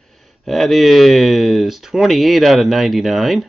That is 28 out of 99.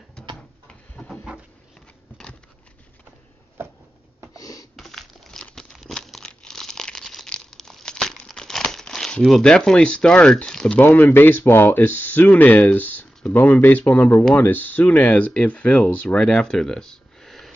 We will definitely start the Bowman baseball as soon as the Bowman baseball number one, as soon as it fills right after this.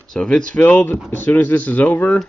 So if it's filled as soon as this is over,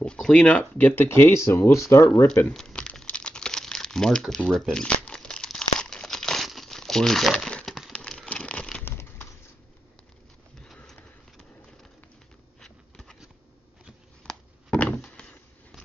we'll clean up, get the case, and we'll start ripping. Mark Rypien. Quarterback.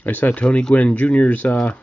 I saw Tony Gwynn Jr.'s uh,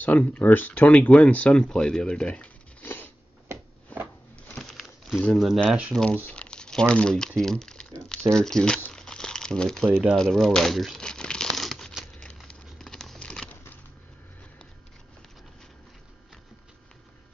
son, or Tony Gwynn's son play the other day. He's in the Nationals Farm League team, Yeah. Syracuse, when they played uh, the Rail Riders.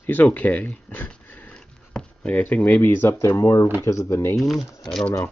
He's okay. like I think maybe he's up there more because of the name. I don't know.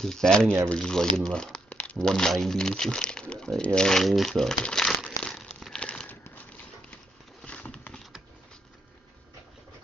His batting average is like in the 190s. you know what I mean? So.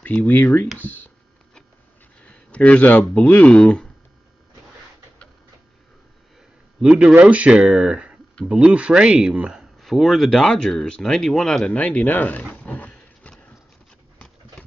Pee Wee Reese. Here's a blue Leo Durocher blue frame for the Dodgers, 91 out of 99.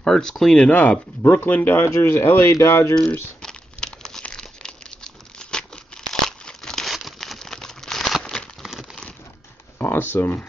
Heart's cleaning up. Brooklyn Dodgers, LA Dodgers. Awesome.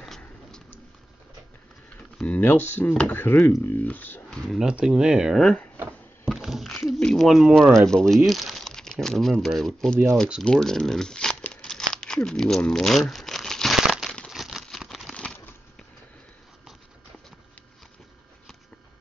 Nelson Cruz. Nothing there. Should be one more, I believe. Can't remember. We pulled the Alex Gordon, and should be one more.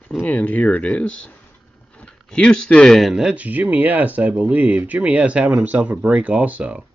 And here it is. Houston. That's Jimmy S, I believe. Jimmy S having himself a break also.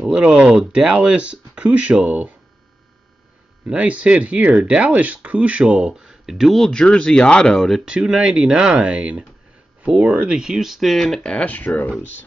A little Dallas Keuchel. Nice hit here. Dallas Keuchel dual jersey auto to 299 for the Houston Astros.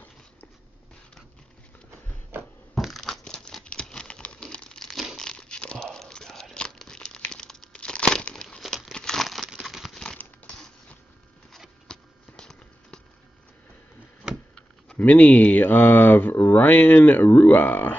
Mini of Ryan Rua.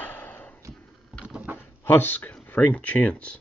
Husk, Frank Chance.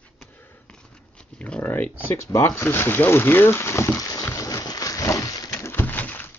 All right, six boxes to go here.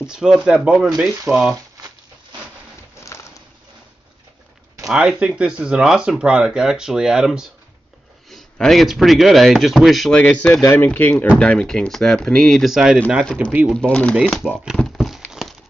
Let's fill up that Bowman baseball. I think this is an awesome product, actually, Adams. I think it's pretty good. I just wish, like I said, Diamond King or Diamond Kings, that Panini decided not to compete with Bowman baseball.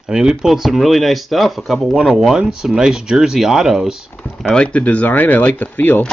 I mean, we pulled some really nice stuff. A couple 101s, some nice jersey autos. I like the design. I like the feel.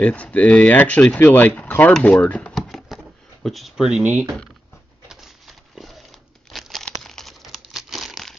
It's they actually feel like cardboard, which is pretty neat. A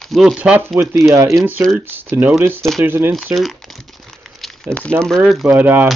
little tough with the uh, inserts to notice that there's an insert that's numbered, but uh,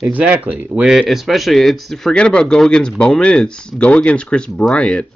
exactly. Where especially it's forget about go against Bowman. It's go against Kris Bryant.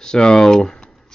So,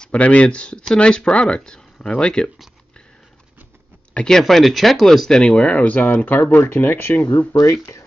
but I mean, it's it's a nice product. I like it. I can't find a checklist anywhere. I was on Cardboard Connection, Group Break.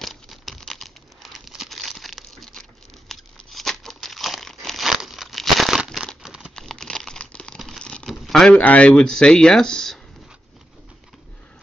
I, I would say yes.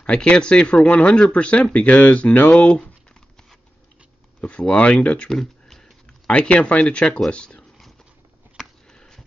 I can't say for 100% because no. The Flying Dutchman. I can't find a checklist.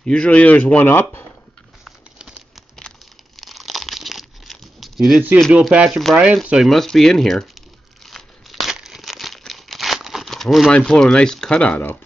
Usually there's one up. You did see a dual patch of Bryant, so he must be in here. I wouldn't mind pulling a nice cut auto.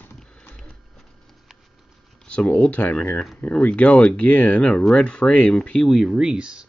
Some old timer here. Here we go again. A red frame, Pee Wee Reese.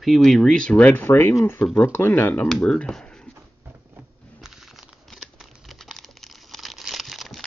Pee Wee Reese red frame for Brooklyn, not numbered.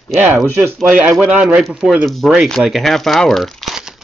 Yeah, it was just like I went on right before the break, like a half hour.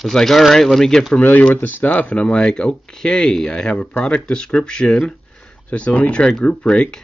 I was like, all right, let me get familiar with the stuff. And I'm like, okay, I have a product description. So I said, let me try group break.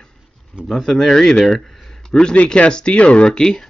Nothing there either. Rusney Castillo rookie.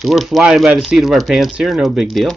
So we're flying by the seat of our pants here, no big deal.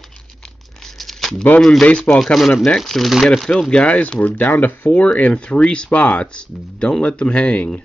Bowman baseball coming up next. If we can get it filled, guys, we're down to four and three spots. Don't let them hang.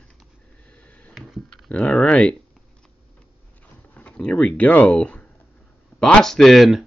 All right. Here we go. Boston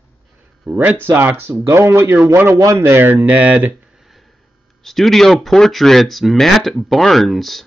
Red Sox going with your 101 there, Ned. Studio Portraits, Matt Barnes.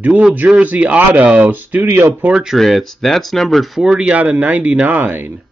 Dual Jersey Auto, Studio Portraits. That's numbered 40 out of 99.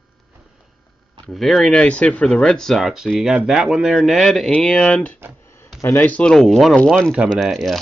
Very nice hit for the Red Sox. So you got that one there, Ned, and a nice little 101 coming at you.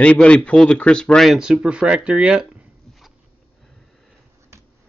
Anybody pull the Kris Bryant Superfractor yet?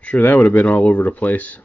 Sure, that would have been all over the place.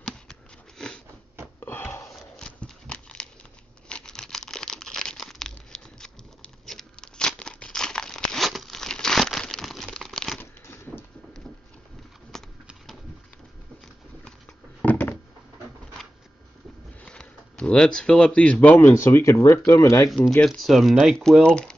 Let's fill up these Bowmans so we can rip them and I can get some NyQuil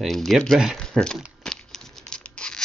and get better.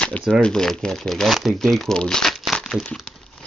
That's another thing I can't take. I to take Dayquil. Like,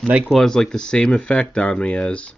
NyQuil has like the same effect on me as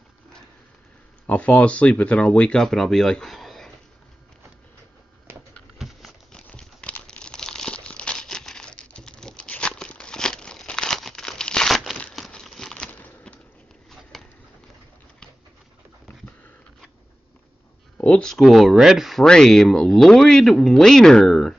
I'll fall asleep, but then I'll wake up and I'll be like. Old school red frame, Lloyd Waner.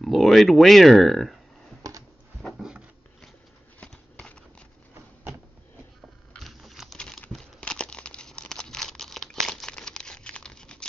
Lloyd Waner.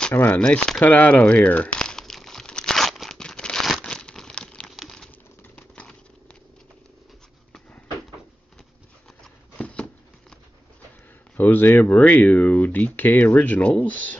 Come on, nice cut auto here. Jose Abreu, DK Originals.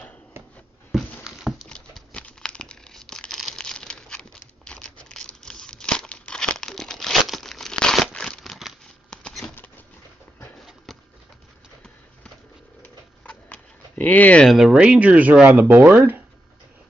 And the Rangers are on the board.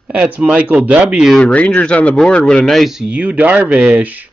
That's Michael W. Rangers on the board with a nice Yu Darvish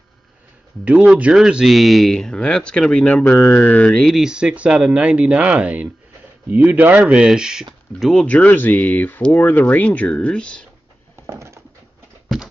dual jersey. That's going to be number 86 out of 99. Yu Darvish dual jersey for the Rangers.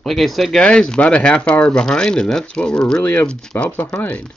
Like I said, guys, about a half hour behind, and that's what we're really about behind.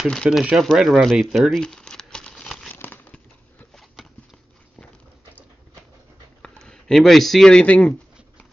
Should finish up right around 8:30. Anybody see anything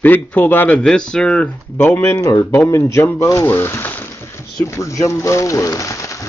big pulled out of this or Bowman or Bowman Jumbo or Super Jumbo or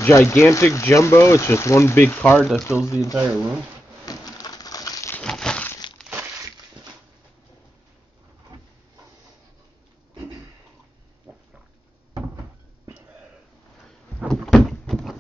Gigantic Jumbo? It's just one big card that fills the entire room.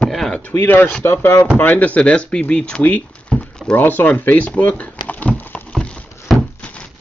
Yeah, tweet our stuff out. Find us at SBB Tweet. We're also on Facebook.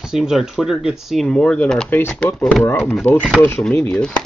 Seems our Twitter gets seen more than our Facebook, but we're out in both social medias.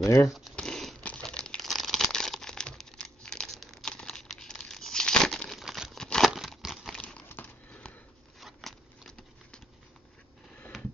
There.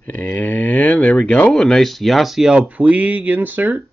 And there we go. A nice Yasiel Puig insert.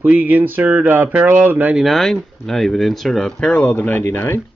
Puig insert uh, parallel to 99. Not even insert, a parallel to 99.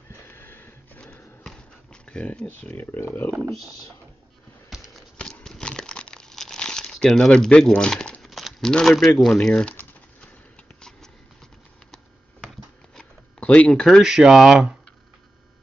Okay, so get rid of those. Let's get another big one. Another big one here. Clayton Kershaw,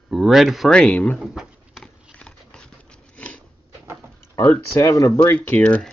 red frame. Art's having a break here.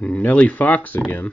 Nellie Fox again.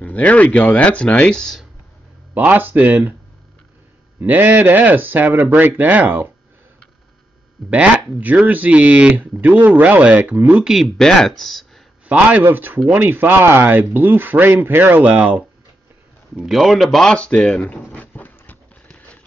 And there we go. That's nice. Boston. Ned S. having a break now. Bat jersey dual relic Mookie Betts. 5 of 25. Blue frame parallel. Going to Boston.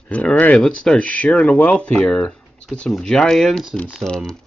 All right, let's start sharing the wealth here. Let's get some Giants and some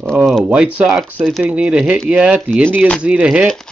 oh, White Sox, I think, need a hit yet. The Indians need a hit.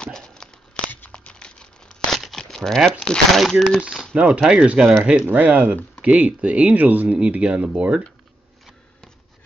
Perhaps the Tigers. No, Tigers got a hit right out of the gate. The Angels need to get on the board.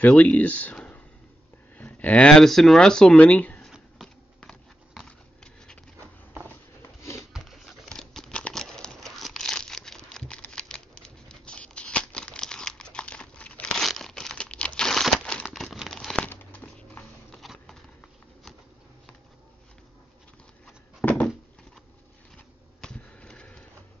Phillies. Addison Russell mini.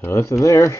Nothing there.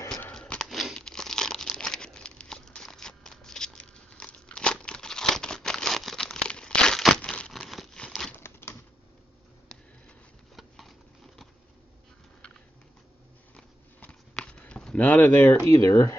Not a there either.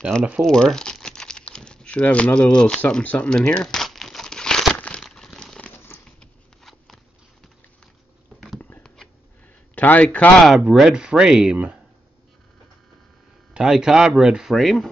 Down to four. Should have another little something something in here. Ty Cobb red frame. Ty Cobb red frame.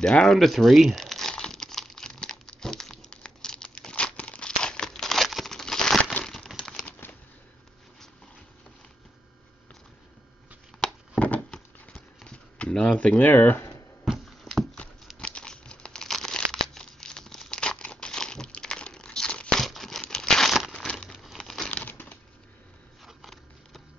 Down to three. Nothing there.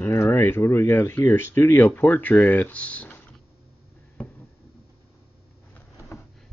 All right, what do we got here? Studio portraits.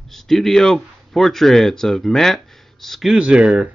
Studio portraits of Matt Szczur.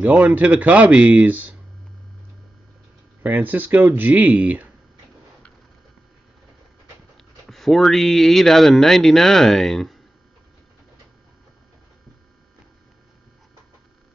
Going to the Cubbies. Francisco G. 48 out of 99.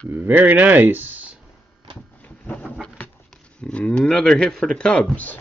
Very nice. Another hit for the Cubs.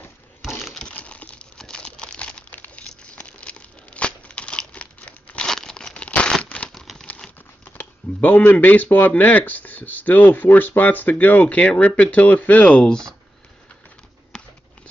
Bowman baseball up next. Still four spots to go. Can't rip it till it fills.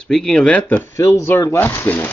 Speaking of that, the fills are left in it.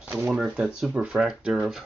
Still wonder if that superfractor of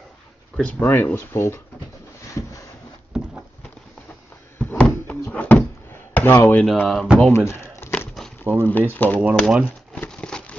Kris Bryant was pulled. In No, in uh, Bowman. Bowman baseball, the 101. goes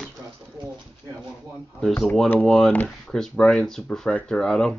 across the whole. Yeah, one of one. There's a 101 Kris Bryant superfractor auto.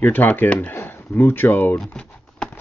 You're talking mucho.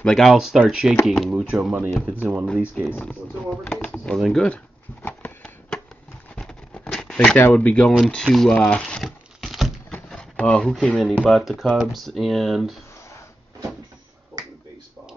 Like, I'll start shaking mucho money if it's in one of these cases. What's in over cases? Well, then good. I think that would be going to, uh, oh, who came in? He bought the Cubs and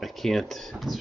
I can't, it's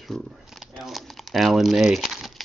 Alan A.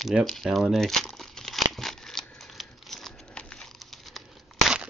Yep, Alan A.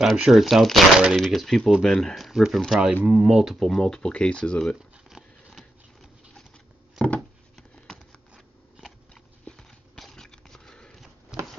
I'm sure it's out there already because people have been ripping probably multiple, multiple cases of it.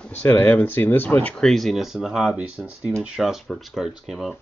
I said I haven't seen this much craziness in the hobby since Stephen Strasburg's cards came out.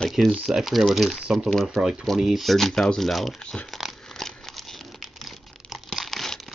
Like his, I forget what his something went for, like twenty, thirty thousand dollars.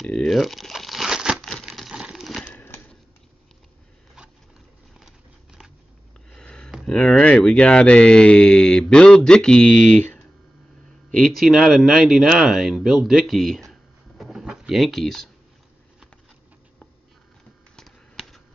Yep. All right, we got a Bill Dickey, 18 out of 99. Bill Dickey, Yankees.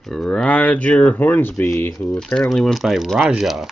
Roger Hornsby, who apparently went by Raja.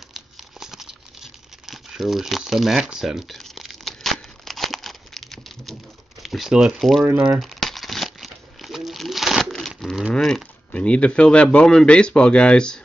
Sure was just some accent. We still have four in our. All right, we need to fill that Bowman baseball, guys.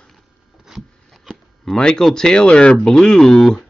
Michael Taylor, blue,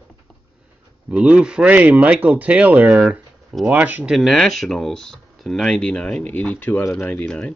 blue frame. Michael Taylor, Washington Nationals to 99, 82 out of 99.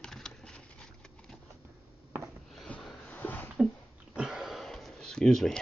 Excuse me.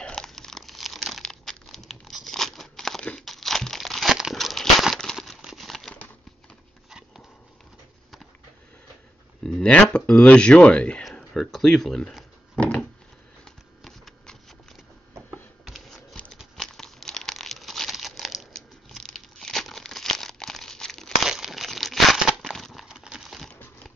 Nap Lajoie for Cleveland.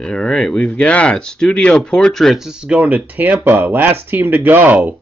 All right, we've got Studio Portraits. This is going to Tampa. Last team to go.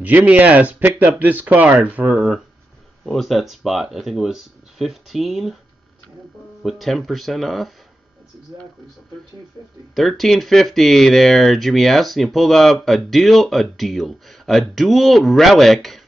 Jimmy S. picked up this card for what was that spot? I think it was 15 Tampa. with 10% off. That's exactly so. Thirteen fifty. 1350 there, Jimmy S. And you pulled up a deal, a deal, a dual relic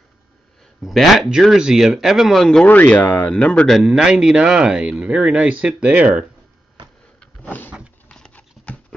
bat jersey of Evan Longoria, numbered to 99. Very nice hit there.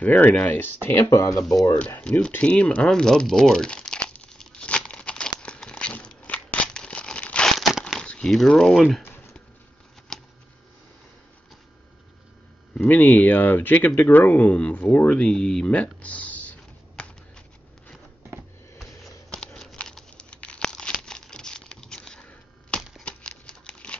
Very nice. Tampa on the board. New team on the board. Let's keep it rolling. Mini of Jacob DeGrom for the Mets.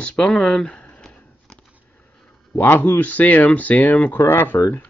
Spahn. Wahoo Sam, Sam Crawford.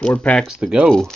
Four packs to go.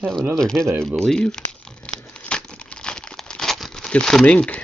Have another hit, I believe. Get some ink.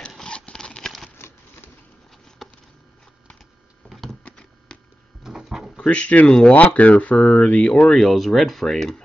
Christian Walker for the Orioles, red frame.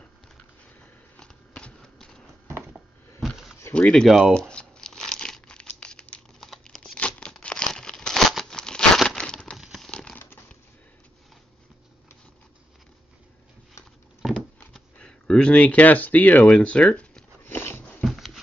Three to go. Rusney Castillo insert.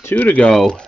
Two to go.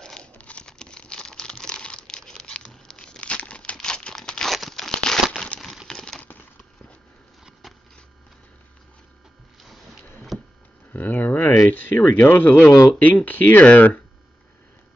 All right, here we go. A little ink here.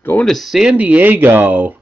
Going to San Diego.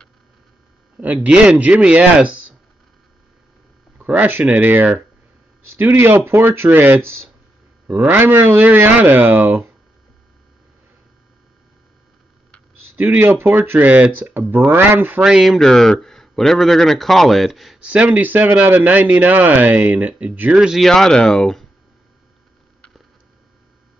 Again, Jimmy S. Crushing it here. Studio Portraits. Rymer Liriano. Studio Portraits. Brown framed or whatever they're going to call it. 77 out of 99. Jersey Auto.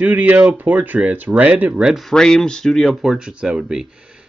Studio Portraits. Red, red frame Studio Portraits, that would be.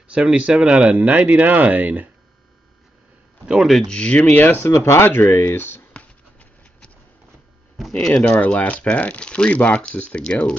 77 out of 99. Going to Jimmy S. and the Padres. And our last pack, three boxes to go.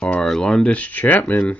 Aroldis Chapman.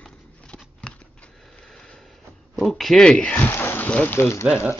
Okay, that does that.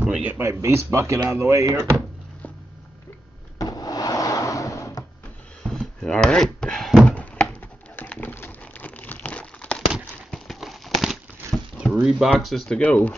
Let me get my base bucket out of the way here. All right. Three boxes to go.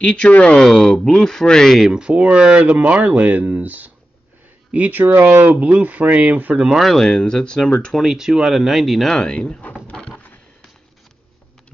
Ichiro blue frame for the Marlins. Ichiro blue frame for the Marlins. That's number 22 out of 99.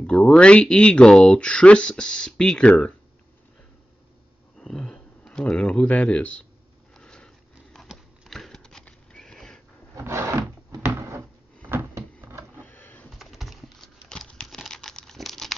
Gray Eagle Tris Speaker. I don't know who that is.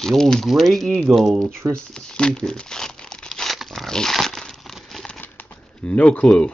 The old Gray Eagle Tris don't. No clue.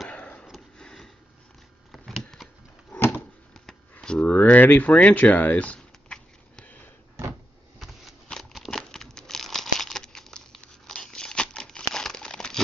Ready franchise.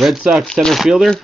Red Sox center fielder.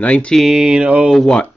19oh what?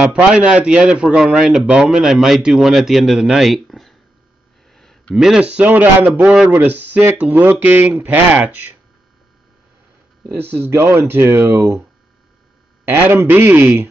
Uh, probably not at the end if we're going right into Bowman. I might do one at the end of the night. Minnesota on the board with a sick looking patch. This is going to Adam B.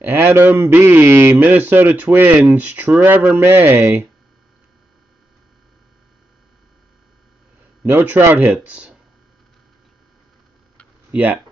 Adam B. Minnesota Twins. Trevor May. No Trout hits. Yet.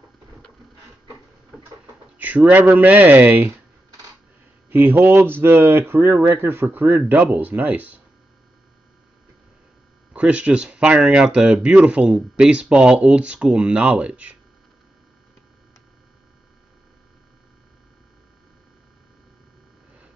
Trevor May. He holds the career record for career doubles. Nice. Chris just firing out the beautiful baseball old school knowledge.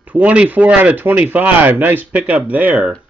Twenty-four out of twenty-five. Nice pickup there.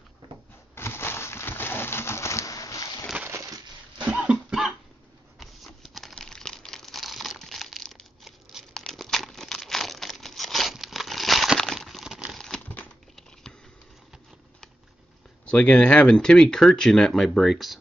Like having Timmy Kurkjian at my breaks.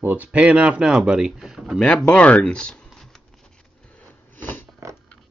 Well, it's paying off now, buddy. Matt Barnes.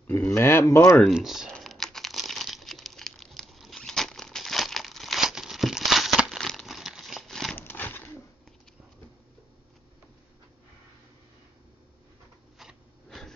Matt Barnes.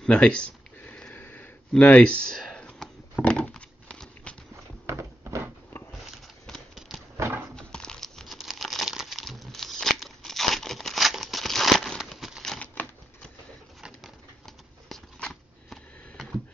Nice. Nice.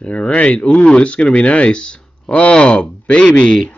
All right. Ooh, this is going to be nice. Oh, baby.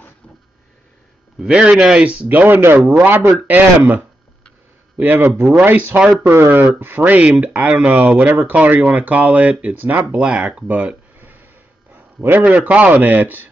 Very nice. Going to Robert M. We have a Bryce Harper framed, I don't know, whatever color you want to call it. It's not black, but whatever they're calling it.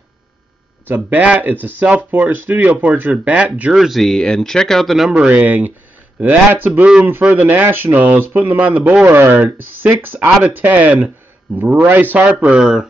It's a bat, it's a self port studio portrait bat jersey and check out the numbering. That's a boom for the Nationals, putting them on the board. 6 out of 10. Bryce Harper.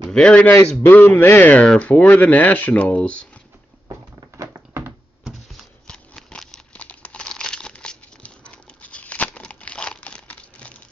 Very nice boom there for the Nationals.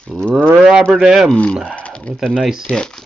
Robert M. with a nice hit.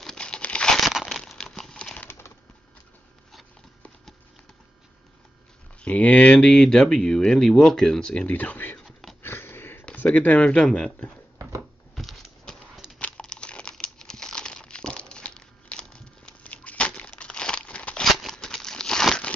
Andy W. Andy Wilkins. Andy W. Second time I've done that.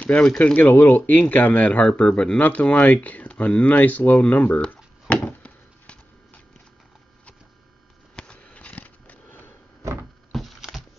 Bad we couldn't get a little ink on that Harper, but nothing like a nice low number.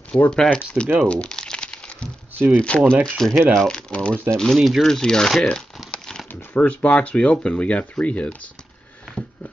Four packs to go. See we pull an extra hit out, or was that mini jersey our hit? The first box we opened, we got three hits.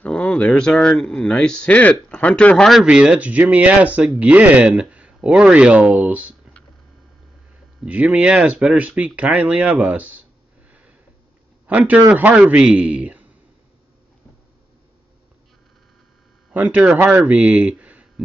Oh, there's our nice hit. Hunter Harvey, that's Jimmy S again. Orioles. Jimmy S, better speak kindly of us. Hunter Harvey. Hunter Harvey,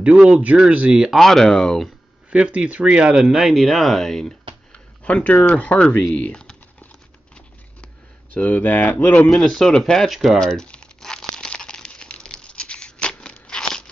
dual jersey auto, 53 out of 99. Hunter Harvey. So that little Minnesota patch card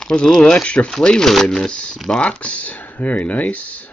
was a little extra flavor in this box. Very nice.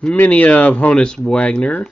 Mini of Honus Wagner.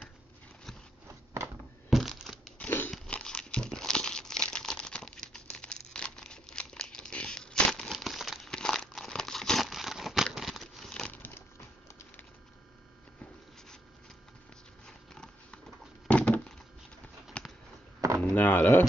Nada.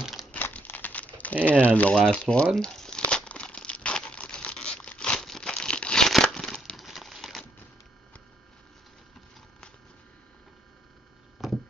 One.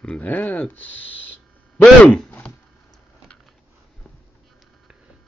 That's boom.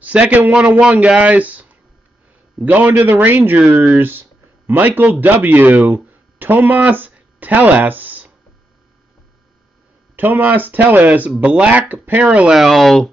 Second one on one, guys. Going to the Rangers. Michael W. Tomas Telis. Tomas Telis, black parallel,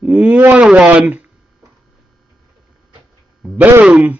101. Boom.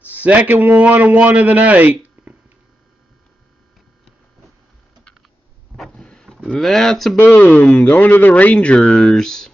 Second 101 of the night. That's a boom. Going to the Rangers.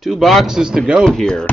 Two boxes to go here.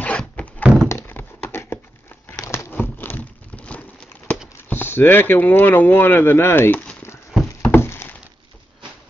Second one on one of the night.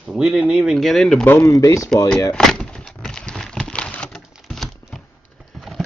We didn't even get into Bowman baseball yet.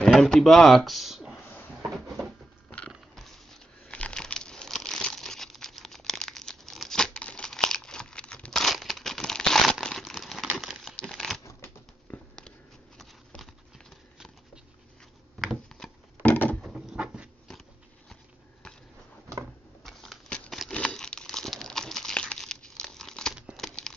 Empty box.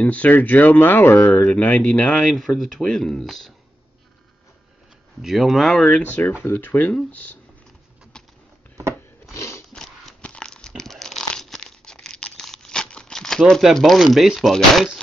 Insert Joe Mauer to 99 for the Twins. Joe Mauer insert for the Twins. Fill up that Bowman baseball, guys.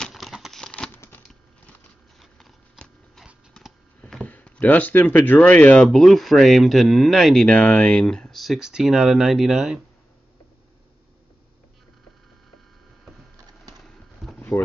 Dustin Pedroia, blue frame to 99. 16 out of 99.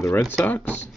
The Red Sox.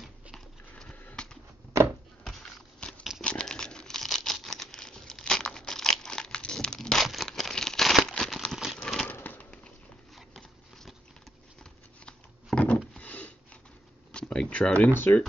Mike Trout insert.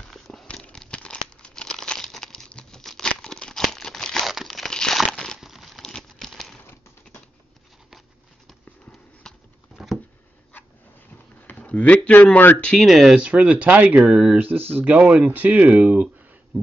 Victor Martinez for the Tigers. This is going to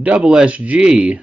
Double SG.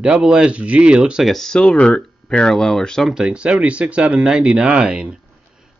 Double SG. It looks like a silver parallel or something. 76 out of 99.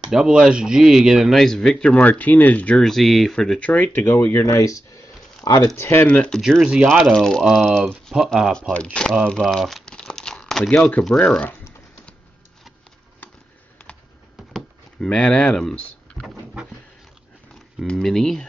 Double SG. Get a nice Victor Martinez jersey for Detroit to go with your nice out of 10 jersey auto of uh, Pudge, of uh, Miguel Cabrera. Matt Adams. Mini.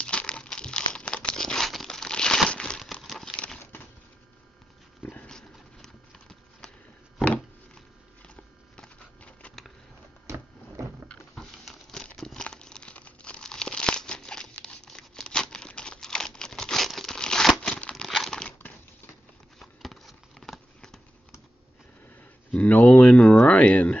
Nolan Ryan.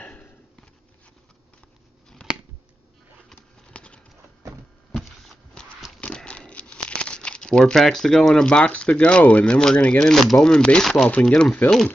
Four packs to go and a box to go, and then we're going to get into Bowman Baseball if we can get them filled.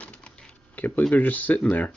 Can't believe they're just sitting there.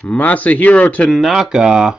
Masahiro Tanaka.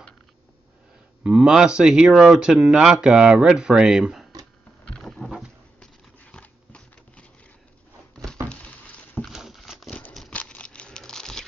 Masahiro Tanaka, red frame.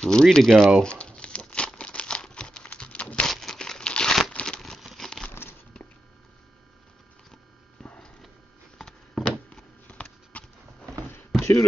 Three to go.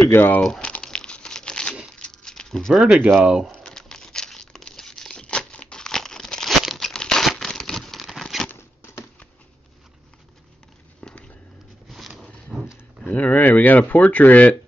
Two to go. Vertigo. All right, we got a portrait.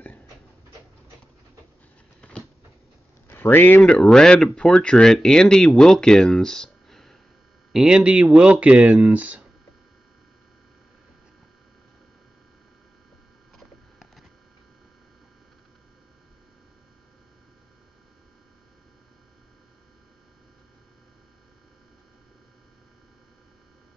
Framed red portrait, Andy Wilkins. Andy Wilkins.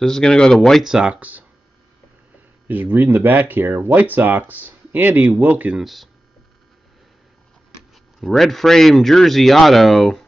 So this is going to go to the White Sox. Just reading the back here. White Sox, Andy Wilkins. Red frame jersey auto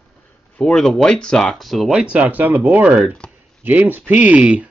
for the White Sox. So the White Sox on the board. James P.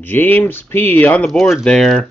James P. on the board there.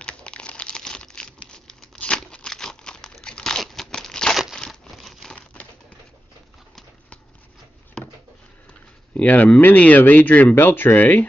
You got a mini of Adrian Beltre.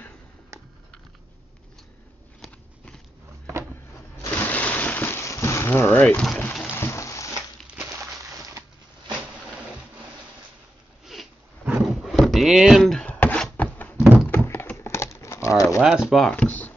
All right. And our last box.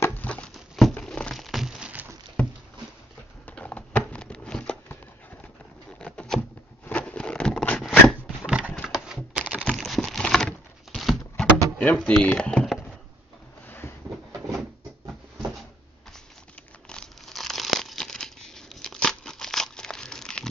Empty.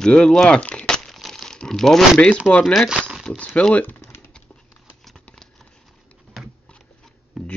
Good luck. Bowman Baseball up next. Let's fill it.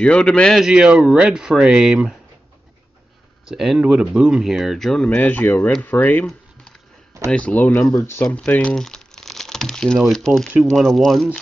Joe DiMaggio, red frame. Let's end with a boom here. Joe DiMaggio, red frame. Nice low numbered something. Even though he pulled two one of ones.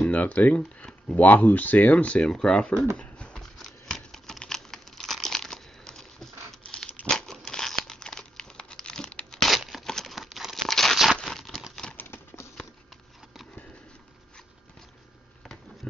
Nothing. Wahoo Sam, Sam Crawford.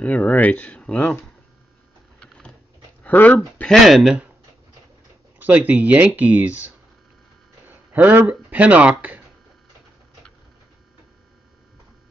All right. Well, Herb Penn looks like the Yankees. Herb Pennock,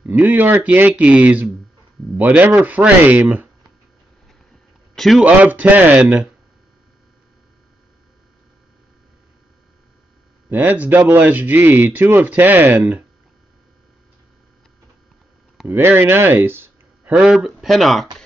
New York Yankees, whatever frame, two of ten. That's double SG, two of ten. Very nice. Herb Pennock.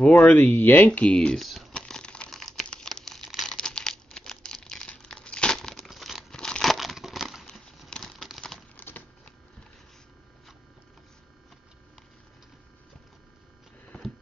For the Yankees.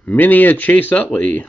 Minia Chase Utley.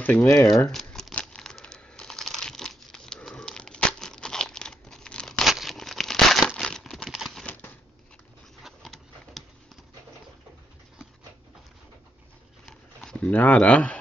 Nothing there. Nada.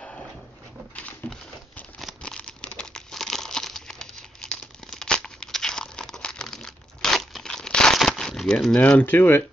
We're getting down to it.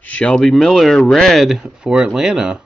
Shelby Miller, red for Atlanta.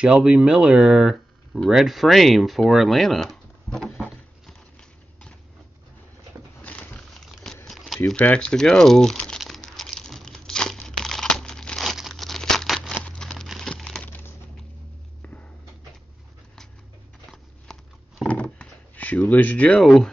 Shelby Miller, red frame for Atlanta. Few packs to go. Shoeless Joe.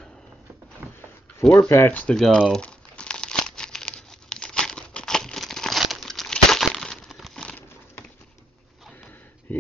Four packs to go.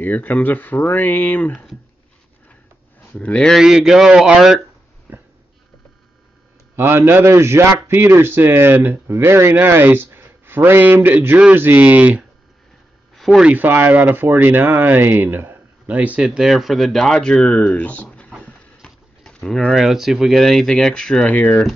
Here comes a frame. There you go, Art. Another Joc Pederson. Very nice. Framed jersey. 45 out of 49. Nice hit there for the Dodgers. All right, let's see if we get anything extra here.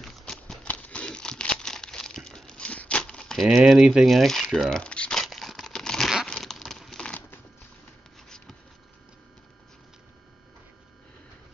Anything extra?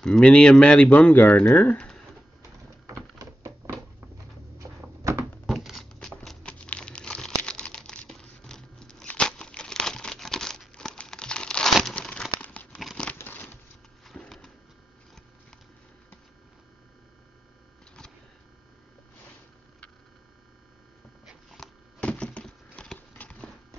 Mini and Maddie Bumgarner.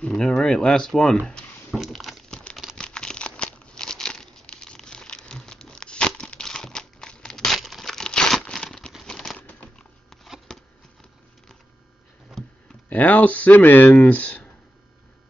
All right, last one. Simmons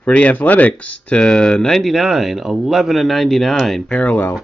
for the Athletics to 99, 11 and 99 parallel.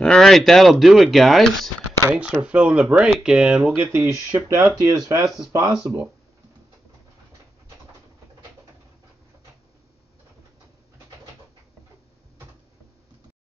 All right, that'll do it, guys. Thanks for filling the break, and we'll get these shipped out to you as fast as possible.